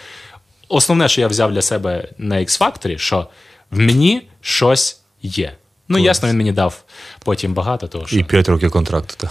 основне, що я взяв для себе на X-Factor, що в мені щось є. Ну, ясно, він мені дав потім багато того, що. І 5 років контракту. Та.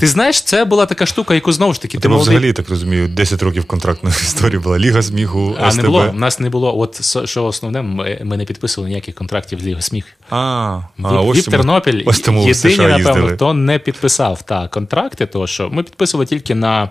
Ти знаєш, це була така штука, яку знову ж таки ти молодий. взагалі, так розумію, 10 років контрактної історії була. Ліга сміху, А СТБ. не було. У нас не було. От що основне, ми, не підписували ніяких контрактів з Ліги сміх. А, а Віп, ось Віп Тернопіль ось єдині, США напевно, їздили. хто не підписав та, контракти, тому що ми підписували тільки на,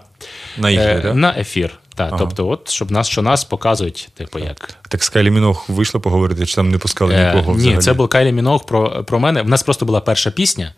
На ігри, е, да? на ефір. Та, Тобто, от, щоб нас, що нас показують, типу, як. Так з Кайлі Міног вийшло поговорити, чи там не пускали Е, нікого ні, взагалі? це був Кайлі Міног про, про мене. В нас просто була перша пісня.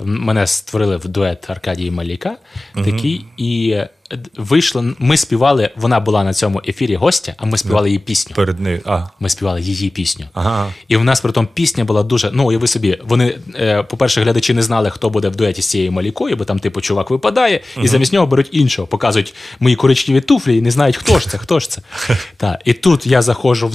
Мене створили в дует Аркадії Маліка. Такий, і е, вийшло. Ми співали. Вона була на цьому ефірі гостя, а ми співали її пісню. Перед нею. А, Ми співали її пісню. Ага. І в нас при тому пісня була дуже. Ну, уяви собі, вони, е, по-перше, глядачі не знали, хто буде в дуеті з цією малікою, бо там, типу, чувак випадає, і замість нього беруть іншого, показують мої коричневі туфлі і не знають, хто ж це, хто ж це. Та. І тут я заходжу в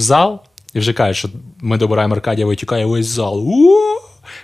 зал і вже кажуть, що ми добираємо Аркадія, витікає весь зал. У-у-у!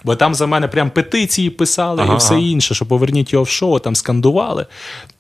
Бо там за мене прям петиції писали Ага. і все інше, що поверніть його в шоу, там скандували.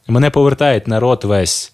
Мене повертають народ весь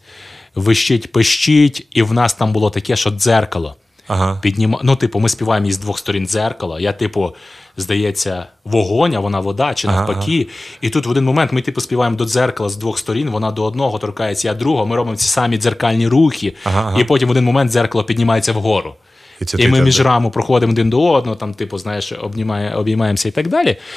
вищить, пищить, і в нас там було таке, що дзеркало. Ага. Підніма... Ну, типу, ми співаємо із двох сторін дзеркала. Я, типу, здається, вогонь, а вона вода, чи навпаки. І тут в один момент ми, типу, співаємо до дзеркала з двох сторін, вона до одного торкається, я другого. Ми робимо ці самі дзеркальні рухи, Ага, ага. і потім в один момент дзеркало піднімається вгору. І це І ми між раму проходимо один до одного, там, типу, знаєш, обнімає, обіймаємося і так далі.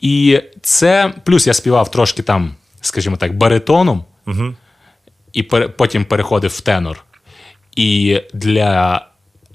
І це плюс я співав трошки там, скажімо так, баритоном, Угу. і пере- потім переходив в тенор. І для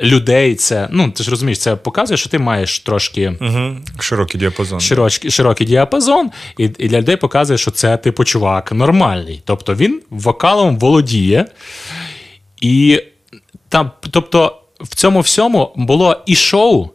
людей це, ну, ти ж розумієш, це показує, що ти маєш трошки Угу. Широкий діапазон. широчки, широкий діапазон, і, і для людей показує, що це типу чувак нормальний. Тобто він вокалом володіє. І там, тобто, в цьому всьому було і шоу,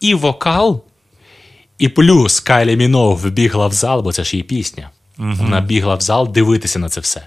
і вокал, і плюс Кайлі Мінов вбігла в зал, бо це ж її пісня. Вона бігла в зал дивитися на це все.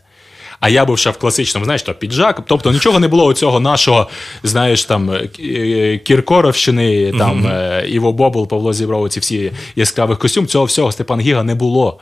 А я був ще в класичному, знаєш, то піджак. Тобто нічого не було у цього нашого, знаєш, там е, е, Кіркоровщини, там е, Іво Бобул, Павло Зібров, ці всі яскравих костюм. Цього всього Степан Гіга не було.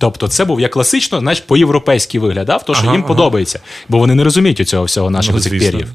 Тобто, це був як класично, знаєш, по-європейськи виглядав, то що Ага, їм ага. подобається, бо вони не розуміють у цього всього наших Ну, цих пер'їв.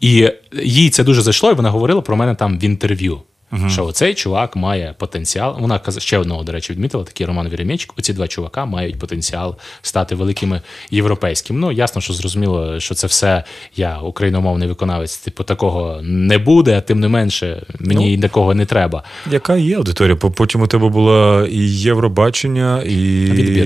І їй це дуже зайшло, і вона говорила про мене там в інтерв'ю. Що цей чувак має потенціал. Вона ще одного, до речі, відмітила, такий Роман Віремєчик. Оці два чувака мають потенціал стати великими європейськими. Ну, ясно, що зрозуміло, що це все я, україномовний виконавець, типу, такого не буде, а тим не менше, мені Ну. такого не треба. Яка є аудиторія? Потім у тебе було і Євробачення, і Відбір.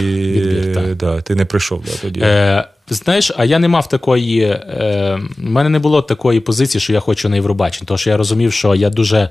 Відбір, так. Да, ти не прийшов да, тоді. Е, знаєш, а я не мав такої. Е, в мене не було такої позиції, що я хочу на Євробачення. Тому що я розумів, що я дуже,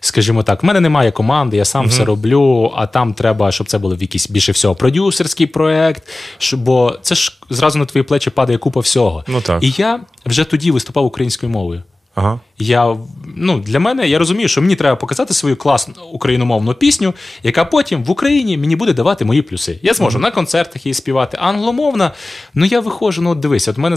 скажімо так, в мене немає команди, я сам все роблю, а там треба, щоб це було в якийсь більше всього продюсерський проект. щоб- Бо це ж зразу на твої плечі падає купа всього. Ну, так. І я вже тоді виступав українською мовою. Ага. Я ну для мене я розумію, що мені треба показати свою класну україномовну пісню, яка потім в Україні мені буде давати мої плюси. Я зможу на концертах її співати. Англомовна, ну я виходжу. Ну от дивись, от в мене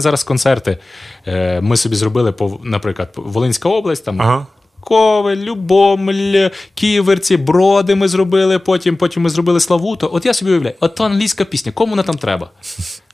зараз концерти. Е, ми собі зробили по, наприклад, Волинська область, там Ага. Ковель, Любомль, Ківерці, Броди ми зробили, потім, потім ми зробили Славуто. От я собі уявляю, от то англійська пісня, кому вона там треба?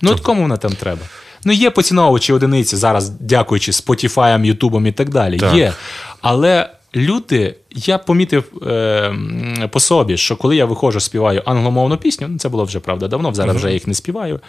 Ну от кому вона там треба? Ну, є поціновувачі одиниці зараз, дякуючи Spotify, Ютубом і так далі. Так. Є. Але люди, я помітив е, по собі, що коли я виходжу, співаю англомовну пісню, ну це було вже правда давно, зараз вже їх не співаю.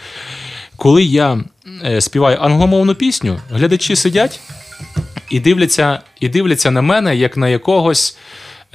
Коли я е, співаю англомовну пісню, глядачі сидять і дивляться, і дивляться на мене як на якогось.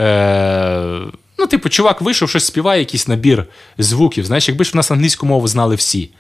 Е, ну, типу, чувак вийшов, щось співає, якийсь набір звуків. Знаєш, якби ж в нас англійську мову знали всі.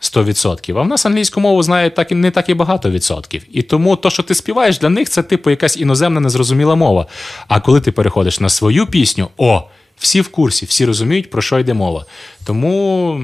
100%. А в нас англійську мову знає так і не так і багато відсотків. І тому то, що ти співаєш, для них це типу якась іноземна незрозуміла мова. А коли ти переходиш на свою пісню, о, всі в курсі, всі розуміють, про що йде мова. Тому,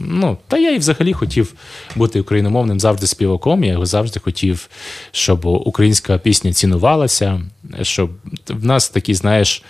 ну, та я і взагалі хотів бути україномовним завжди співаком. Я його завжди хотів, щоб українська пісня цінувалася, щоб в нас такі, знаєш,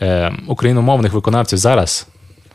е, україномовних виконавців зараз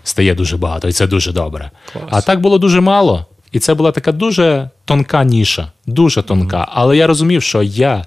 стає дуже багато, і це дуже добре. А так було дуже мало. І це була така дуже тонка ніша, дуже тонка. Але я розумів, що я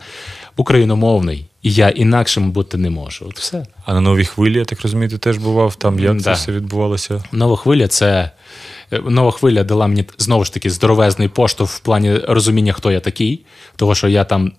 україномовний, і я інакшим бути не можу. От все. А на новій хвилі, я так розумію, ти теж бував там, як Да. це все відбувалося? Нова хвиля це. Е, Нова хвиля дала мені знову ж таки здоровезний поштовх в плані розуміння, хто я такий. Того, що я там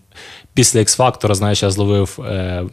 після X-фактора, знаєш, я зловив, е,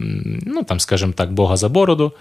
ну там, скажімо так, Бога за бороду.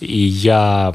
І я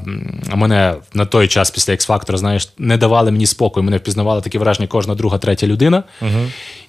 мене на той час після X-фактора, знаєш, не давали мені спокою. Мене впізнавали таке враження кожна друга, третя людина.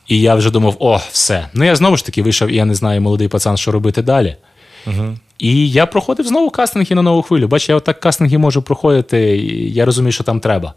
І я вже думав, о, все. Ну я знову ж таки вийшов, і я не знаю, молодий пацан, що робити далі. І я проходив знову кастинги на нову хвилю. Бач, я отак кастинги можу проходити, і я розумію, що там треба.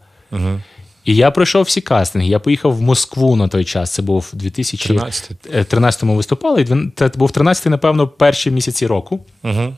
І я пройшов всі кастинги. Я поїхав в Москву на той час. Це був 2013 виступали. І Це був 13-й, напевно, перші місяці року. Угу.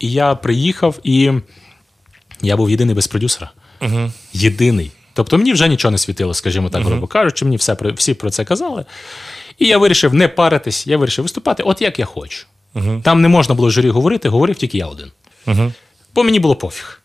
І я приїхав, і я був єдиний без продюсера. Єдиний. Тобто мені вже нічого не світило, скажімо так, грубо кажучи, мені все, всі про це казали. І я вирішив не паритись, я вирішив виступати, от як я хочу. Там не можна було журі говорити, говорив тільки я один. Бо мені було пофіг.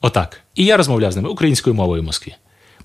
Отак. І я розмовляв з ними українською мовою в Москві.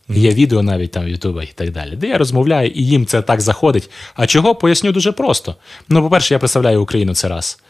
Є відео навіть там в Ютубі і так далі, де я розмовляю, і їм це так заходить. А чого? Поясню дуже просто. Ну, по-перше, я представляю Україну це раз.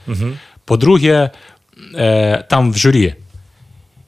По-друге, е, там в журі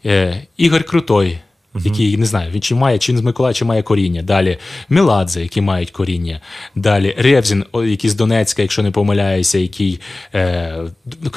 е, Ігор Крутой, який не знаю, він чи має, чи він з Миколая, чи має коріння. Далі Меладзе, які мають коріння. Далі Ревзін, який з Донецька, якщо не помиляюся, який е,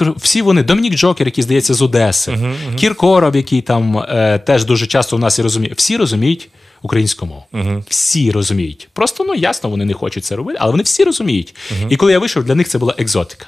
ну, всі вони, Домінік Джокер, який здається з Одеси, Кіркоров, який там е, теж дуже часто у нас і розуміє. Всі розуміють. Українську мову. Всі розуміють. Просто ну ясно, вони не хочуть це робити, але вони всі розуміють. І коли я вийшов, для них це була екзотика.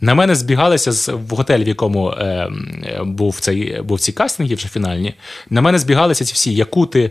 На мене збігалися з в готелі, в якому е, е, був цей був ці кастинги вже фінальні. На мене збігалися ці всі якути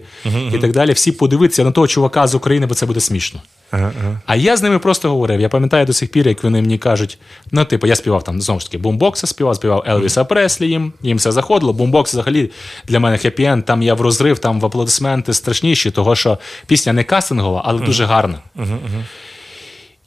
і так далі. Всі подивитися на того чувака з України, бо це буде смішно. Ага. А я з ними просто говорив. Я пам'ятаю до сих пір, як вони мені кажуть: ну, типу, я співав там знову ж таки бумбокса співав, співав Елвіса Преслі їм. Їм все заходило. Бумбокс взагалі для мене хеппі-енд, Там я в розрив, там в аплодисменти страшніші, того що пісня не кастингова, але дуже гарна.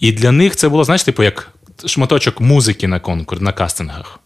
І для них це було, знаєш, типу, як шматочок музики на конкурс, на кастингах.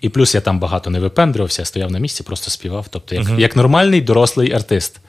І плюс я там багато не випендрювався, стояв на місці, просто співав. Тобто, як, як нормальний дорослий артист.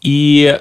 І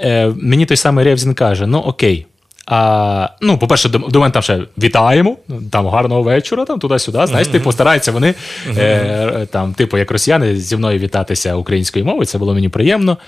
е, мені той самий Ревзін каже: ну окей. А, ну, по-перше, до, до мене там ще вітаємо, там гарного вечора, там туди-сюди. Знаєш, типу, стараються вони, е, там, типу, як росіяни, зі мною вітатися українською мовою, це було мені приємно.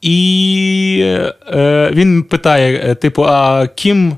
І е, він питає: е, типу, а ким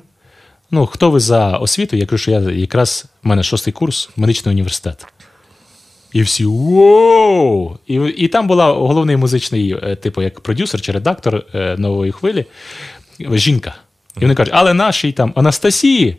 ну, хто ви за освіту? Я кажу, що я якраз в мене шостий курс, медичний університет. І всі воу! І, і там була головний музичний, е, типу, як продюсер чи редактор е, нової хвилі, жінка. І вони кажуть, але нашій там Анастасії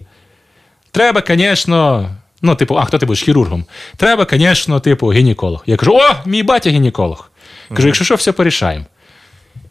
треба, звісно. Ну, типу, а хто ти будеш хірургом? Треба, звісно, типу, гінеколог. Я кажу: о, мій батя гінеколог. Кажу, якщо що, все порішаємо.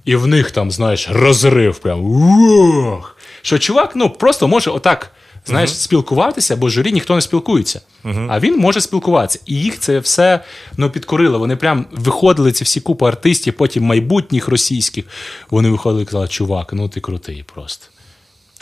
І в них там, знаєш, розрив. Прям ух! Що чувак, ну просто може отак. Знаєш, спілкуватися, бо журі ніхто не спілкується. А він може спілкуватися. І їх це все ну, підкорило. Вони прям виходили, ці всі купи артистів, потім майбутніх російських. Вони виходили і казали, чувак, ну ти крутий просто.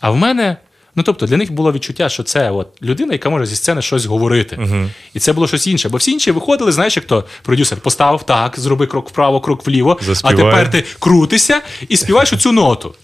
А в мене, ну тобто, для них було відчуття, що це от людина, яка може зі сцени щось говорити. І це було щось інше. Бо всі інші виходили, знаєш, як то продюсер поставив так, зроби крок вправо, крок вліво, Заспівай. а тепер ти крутишся і співаєш оцю ноту.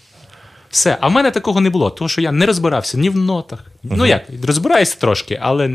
Все, а в мене такого не було, тому що я не розбирався ні в нотах. Ну як, розбираюся трошки, але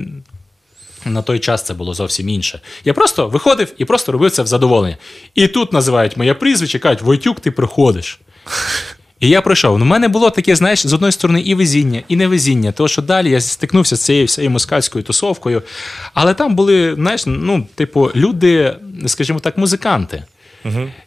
на той час це було зовсім інше. Я просто виходив і просто робив це в задоволення. І тут називають моє прізвище, кажуть, Войтюк, ти приходиш. І я пройшов. Ну, в мене було таке, знаєш, з одної сторони, і везіння, і невезіння. Тому що далі я стикнувся з цією всією москальською тусовкою. Але там були, знаєш, ну, типу, люди, скажімо так, музиканти.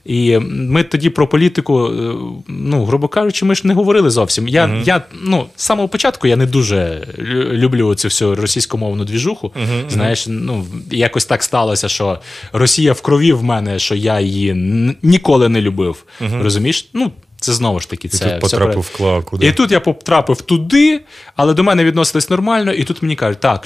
І ми тоді про політику, е, ну, грубо кажучи, ми ж не говорили зовсім. Я, я ну, з самого початку я не дуже люблю цю всю російськомовну двіжуху. Знаєш, ну, якось так сталося, що Росія в крові в мене, що я її ніколи не любив. Розумієш? Ну, це знову ж таки, І це тут потрапив пере- в клаку. і тут я потрапив туди, але до мене відносились нормально, і тут мені кажуть, так,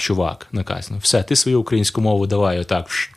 чувак, наказ, ну все, ти свою українську мову давай, отак. шш,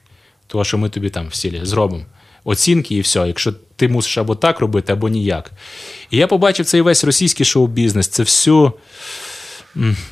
То, що ми тобі там в стілі зробимо. Оцінки і все. Якщо ти мусиш або так робити, або ніяк. І я побачив цей весь російський шоу-бізнес, це всю.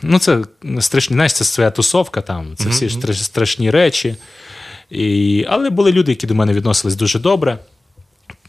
Ну, це страшні, знаєш, це своя тусовка там, це всі стра- страшні речі. І, але були люди, які до мене відносились дуже добре.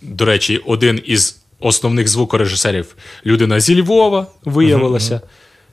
До речі, один із основних звукорежисерів людина зі Львова виявилася.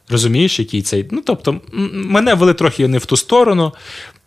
Розумієш, який цей. Ну, тобто, мене вели трохи не в ту сторону.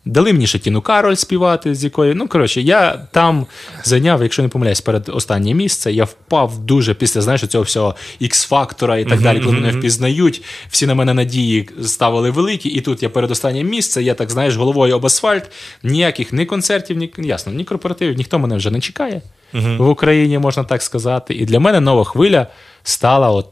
Дали мені ще Тіну Кароль співати, з якої. Ну, коротше, я там зайняв, якщо не помиляюсь, перед останнє місце. Я впав дуже після знаєш, цього всього X-фактора і так далі, коли мене впізнають. Всі на мене надії ставили великі, і тут я перед останнім місце, я так знаєш, головою об асфальт. Ніяких ні концертів, ні ясно, ні корпоративів, ніхто мене вже не чекає в Україні, можна так сказати. І для мене нова хвиля стала от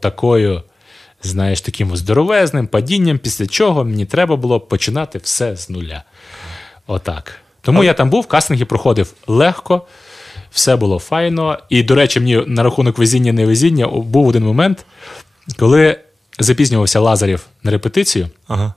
такою. Знаєш, таким здоровезним падінням, після чого мені треба було починати все з нуля. Отак. Тому я там був, кастинги проходив легко, все було файно. І, до речі, мені на рахунок везіння-невезіння був один момент, коли запізнювався Лазарів на репетицію. Ага.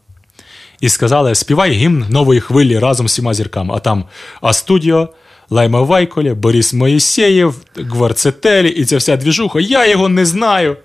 І сказали: співай гімн нової хвилі разом з всіма зірками. А там А-студіо, Лайма Вайколі, Борис Моїсеєв, Гварцетелі і ця вся двіжуха. Я його не знаю.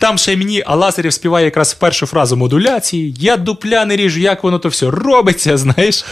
Там ще мені, а Лазарів співає якраз першу фразу модуляції. Я дупля не ріжу, як воно то все робиться, знаєш.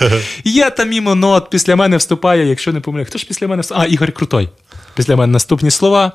Я там мімо нот, після мене вступає, якщо не помиляю. Хто ж після мене вступає? А, Ігор Крутой. Після мене наступні слова.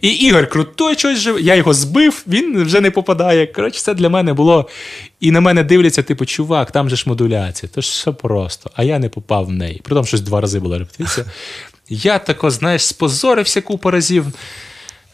І Ігор Крутой щось живе. Я його збив, він вже не попадає. Коротше, це для мене було. І на мене дивляться, типу, чувак, там же ж модуляція. То ж все просто. А я не попав в неї. При тому, щось два рази була репетиція. Я тако, знаєш, спозорився купу разів.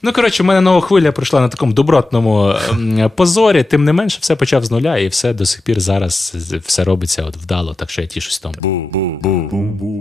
Ну, коротше, в мене нова хвиля пройшла на такому добротному ем, позорі. Тим не менше, все почав з нуля, і все до сих пір зараз все робиться от вдало, так що я тішусь тому.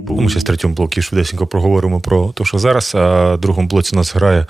Ми ще в третьому блокі швидесенько проговоримо про те, що зараз, а в другому блоці нас грає.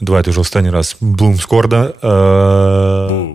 Давайте вже останній раз Блумскорда. Е...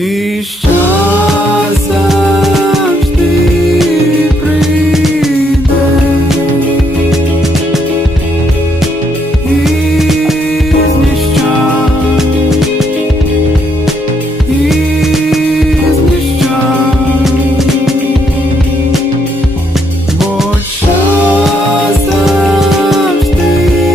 І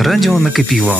Радіо накипіло.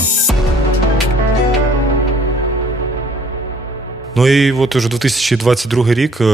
Ну і от уже 2022 рік е,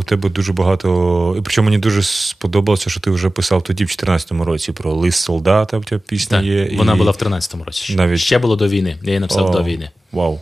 у тебе дуже багато. І причому мені дуже сподобалося, що ти вже писав тоді, в 2014 році, про лист солдата. У тебе пісня Так, є. вона і... була в 13-му році. ще. Навіть- Ще було до війни. Я її написав О, до війни. Вау.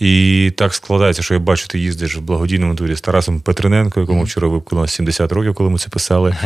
І так складається, що я бачу, ти їздиш в благодійному турі з Тарасом Петрененко, якому вчора виповнилося 70 років, коли ми це писали.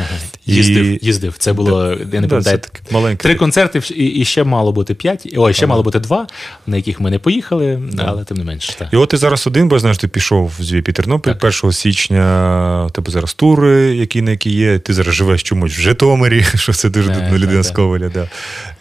Їздив, їздив. Це було, я не Да, пам'ятаю, маленьке. три концерти і, і ще мало бути п'ять. Ой, ще мало бути два, на яких ми не поїхали, але тим не менше. Так. І от ти зараз один, бо знаєш, ти пішов з Віпі Тернопіль 1 січня. У тебе зараз тури, які на які є. Ти зараз живеш чомусь в Житомирі, що це дуже Е, дивна так, людина з. Да.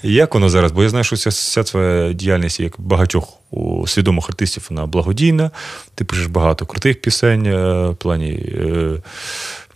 Як воно зараз? Бо я знаю, що вся, вся твоя діяльність, як багатьох у свідомих артистів, вона благодійна. Ти пишеш багато крутих пісень е, в плані. е,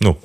Ну,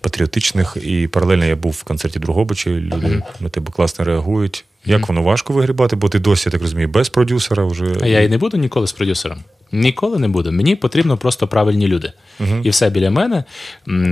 Патріотичних і паралельно я був в концерті Другобичі. Люди на тебе класно реагують. Як воно важко вигрібати, бо ти досі, я так розумію, без продюсера вже. А я і не буду ніколи з продюсером. Ніколи не буду. Мені потрібно просто правильні люди. І все біля мене.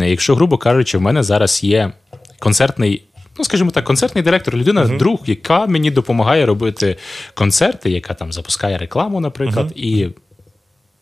Якщо, грубо кажучи, в мене зараз є концертний. Ну, скажімо так, концертний директор, людина, друг, яка мені допомагає робити концерти, яка там запускає рекламу, наприклад, і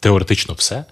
теоретично все.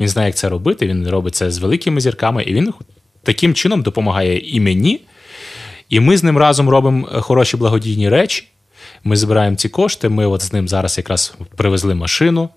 Він знає, як це робити. Він робить це з великими зірками, і він таким чином допомагає і мені. І ми з ним разом робимо е, хороші благодійні речі. Ми збираємо ці кошти. Ми от з ним зараз якраз привезли машину.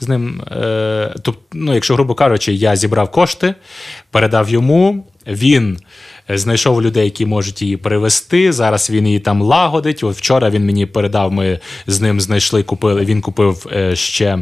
З ним, е, тобто, ну, якщо, грубо кажучи, я зібрав кошти, передав йому. Він знайшов людей, які можуть її привезти. Зараз він її там лагодить. От вчора він мені передав. Ми з ним знайшли, купили. Він купив е, ще.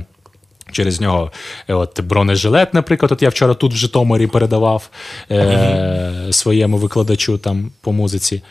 Через нього е, от бронежилет, наприклад, от я вчора тут в Житомирі передавав е, своєму викладачу там по музиці.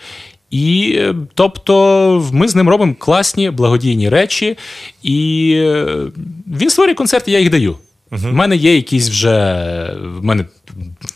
І е, тобто ми з ним робимо класні благодійні речі, і е, він створює концерти, я їх даю. У мене є якісь вже. В мене,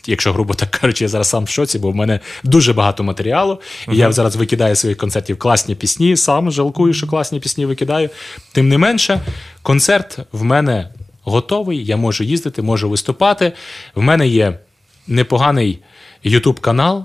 якщо грубо так кажучи, я зараз сам в шоці, бо в мене дуже багато матеріалу. І я зараз викидаю своїх концертів класні пісні, сам жалкую, що класні пісні викидаю. Тим не менше, концерт в мене готовий, я можу їздити, можу виступати. В мене є непоганий YouTube канал.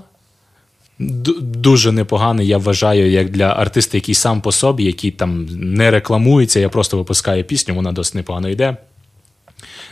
Дуже непоганий, я вважаю, як для артиста, який сам по собі, який там не рекламується, я просто випускаю пісню, вона досить непогано йде.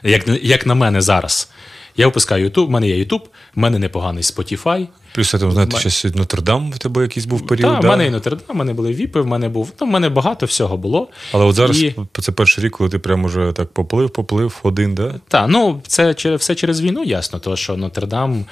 Як, як на мене зараз. Я випускаю YouTube, в мене є YouTube, в мене непоганий Spotify. Плюс я там, знаєте, щось Нотр-Дам в тебе якийсь був період. Та, да? в мене і Нотр-Дам, в мене були віпи, в мене був. Там в мене багато всього було. Але от зараз І- це перший рік, коли ти прямо вже так поплив, поплив один, да? Так, ну це все через війну, ясно. То що Нотр-Дам,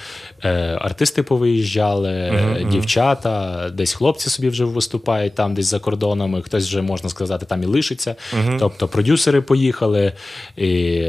е, артисти повиїжджали, е, дівчата, десь хлопці собі вже виступають там, десь за кордонами. Хтось вже можна сказати, там і лишиться. Тобто продюсери поїхали, і,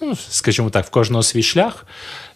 ну, скажімо так, в кожного свій шлях.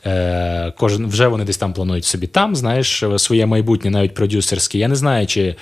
Е, кожен вже вони десь там планують собі там, знаєш, своє майбутнє, навіть продюсерське. Я не знаю, чи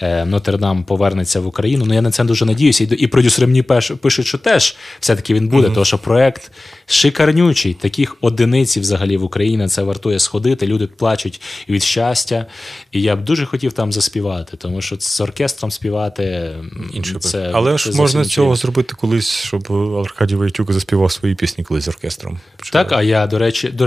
е, Нотр-Дам повернеться в Україну. Ну я на це дуже надіюся. І, і продюсери мені пишуть, що теж все-таки він буде, тому що проект шикарнючий. Таких одиниць взагалі в Україні це вартує сходити. Люди плачуть від щастя. І я б дуже хотів там заспівати, тому що з оркестром співати Інше це. Але це ж можна цього зробити колись, щоб Аркадій Войтюк заспівав свої пісні колись з оркестром. Так, а я, до речі, до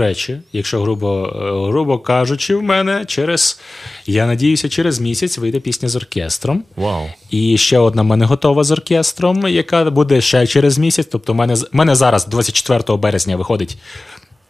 речі, якщо грубо, е, грубо кажучи, в мене через, я надіюся, через місяць вийде пісня з оркестром. Вау. І ще одна в мене готова з оркестром, яка буде ще через місяць. Тобто, в мене, в мене зараз, 24 березня, виходить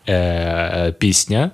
е, пісня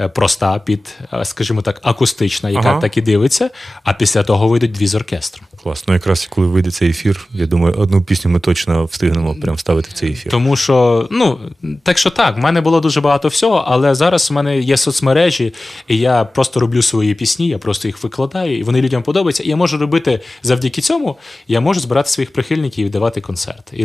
е, проста під, е, скажімо так, акустична, яка Ага. так і дивиться. А після того вийдуть дві з оркестром. Клас. Ну якраз коли вийде цей ефір, я думаю, одну пісню ми точно встигнемо прям вставити в цей ефір. Тому що, ну, так що так, в мене було дуже багато всього, але зараз в мене є соцмережі, і я просто роблю свої пісні, я просто їх викладаю, і вони людям подобаються. І я можу робити завдяки цьому, я можу збирати своїх прихильників і давати концерти, і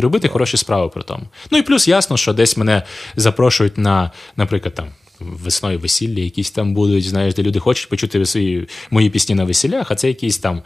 робити хороші справи при тому. Ну і плюс ясно, що десь мене запрошують на, наприклад, там. Весною весілля, якісь там будуть, знаєш, де люди хочуть почути свої мої пісні на весіллях, а це якийсь там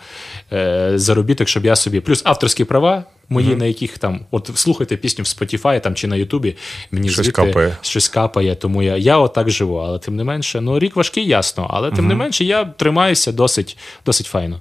е, заробіток, щоб я собі. Плюс авторські права мої, на яких там, от слухайте пісню в Spotify там, чи на Ютубі, мені Щось звідти капає. щось капає, тому я, я отак живу. Але тим не менше, ну рік важкий, ясно, але тим не менше я тримаюся досить, досить файно.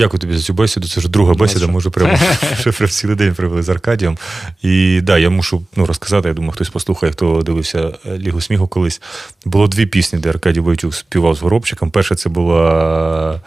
Дякую тобі за цю бесіду. Це вже друга бесіда, може, прямо вже прям цілий день провели з Аркадієм. І да, я мушу ну, розказати, я думаю, хтось послухає, хто дивився е, Лігу сміху колись. Було дві пісні, де Аркадій Бойчук співав з Горобчиком. Перша це була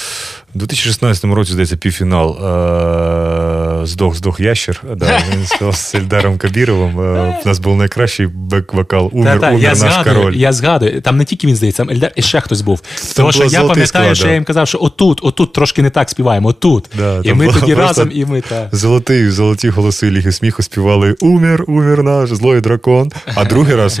у 2016 році, здається, півфінал е, Здох, здох ящер. Да, він з Ельдаром Кабіровим. Е, У нас був найкращий бек-вокал. Умер, умер я наш згадую, король. Я згадую, там не тільки він здається, там Ельдар і ще хтось був. Тому що я пам'ятаю, склад, що да. я їм казав, що отут, отут трошки не так співаємо, отут. Да, і ми тоді разом, і ми та. Золотий, золоті голоси Ліги сміху співали Умер, умер наш злой дракон. А другий раз,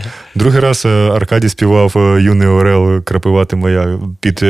другий раз е, Аркадій співав е, Юний Орел крапивати моя під.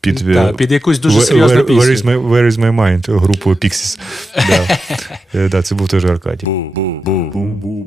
Під, Та, е, під якусь дуже серйозну where, where, is пісню. my, where is my mind? Групу Pixies. Да. Е, да, це був теж Аркадій.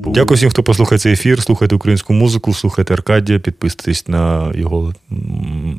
Дякую всім, хто послухає цей ефір. Слухайте українську музику, слухайте Аркадія, підписуйтесь на його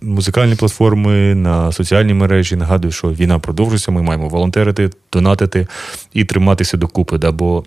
музикальні платформи, на соціальні мережі. Нагадую, що війна продовжується. Ми маємо волонтерити, донатити і триматися докупи. Да, бо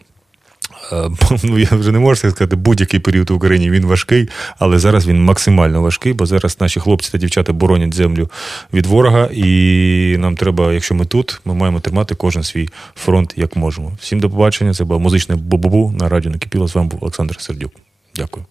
Ну, я вже не можу сказати, будь-який період в Україні він важкий, але зараз він максимально важкий, бо зараз наші хлопці та дівчата боронять землю від ворога, і нам треба, якщо ми тут, ми маємо тримати кожен свій фронт як можемо. Всім до побачення. Це була музичне бу-бу-бу на радіо Накипіло. З вами був Олександр Сердюк. Дякую.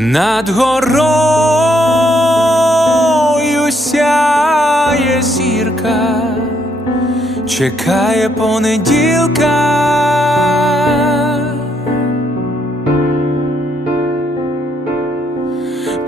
Над горою сяє зірка, чекає понеділка.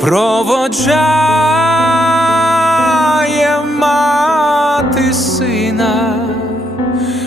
Проводжає мати сина,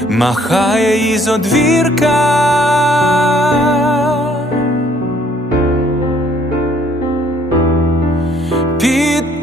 махає із одвірка.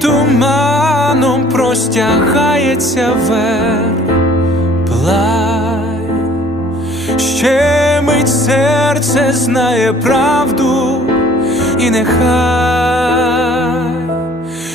Туманом простягається вер. Плай, ще мить серце знає правду і нехай,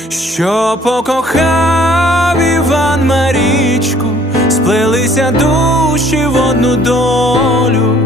що покохав Іван Марічку, сплелися душі в одну долю,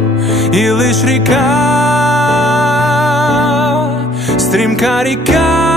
і лиш ріка, стрімка ріка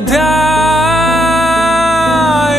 І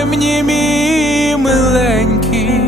мені, мій миленький,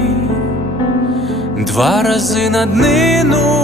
два рази на днину.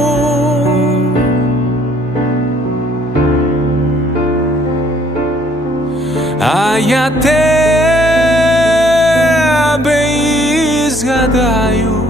А я тебе і згадаю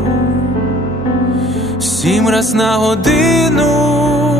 сім раз на годину.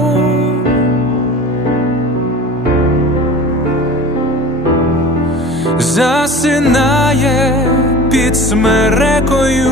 Засинає під смерекою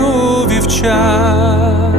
вівчар,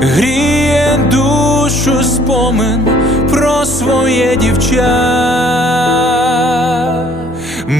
гріє душу спомин про своє дівча,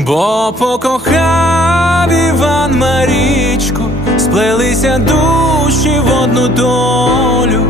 бо покохав Іван Марічку, сплелися душі в одну долю,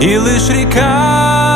і лиш ріка,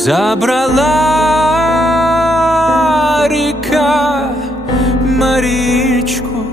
Забрала ріка. Марічку,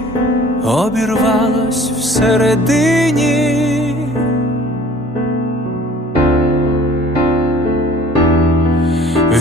обірвалась всередині.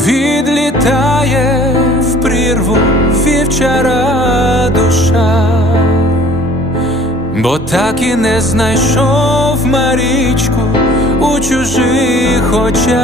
Відлітає в прірву вівчара душа, бо так і не знайшов Марічку у чужих очах,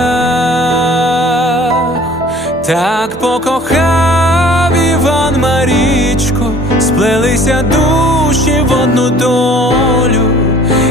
так покохав Іван Марічку, сплелися душі в одну долю,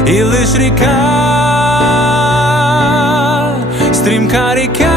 і лиш ріка, стрімка ріка.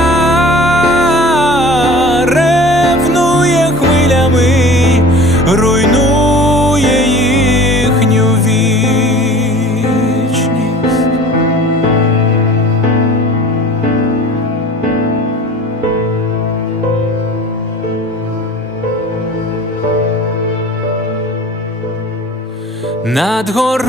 Над горою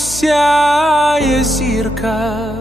сяє зірка,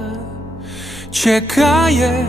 чекає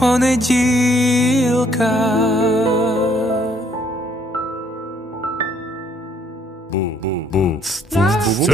понеділка.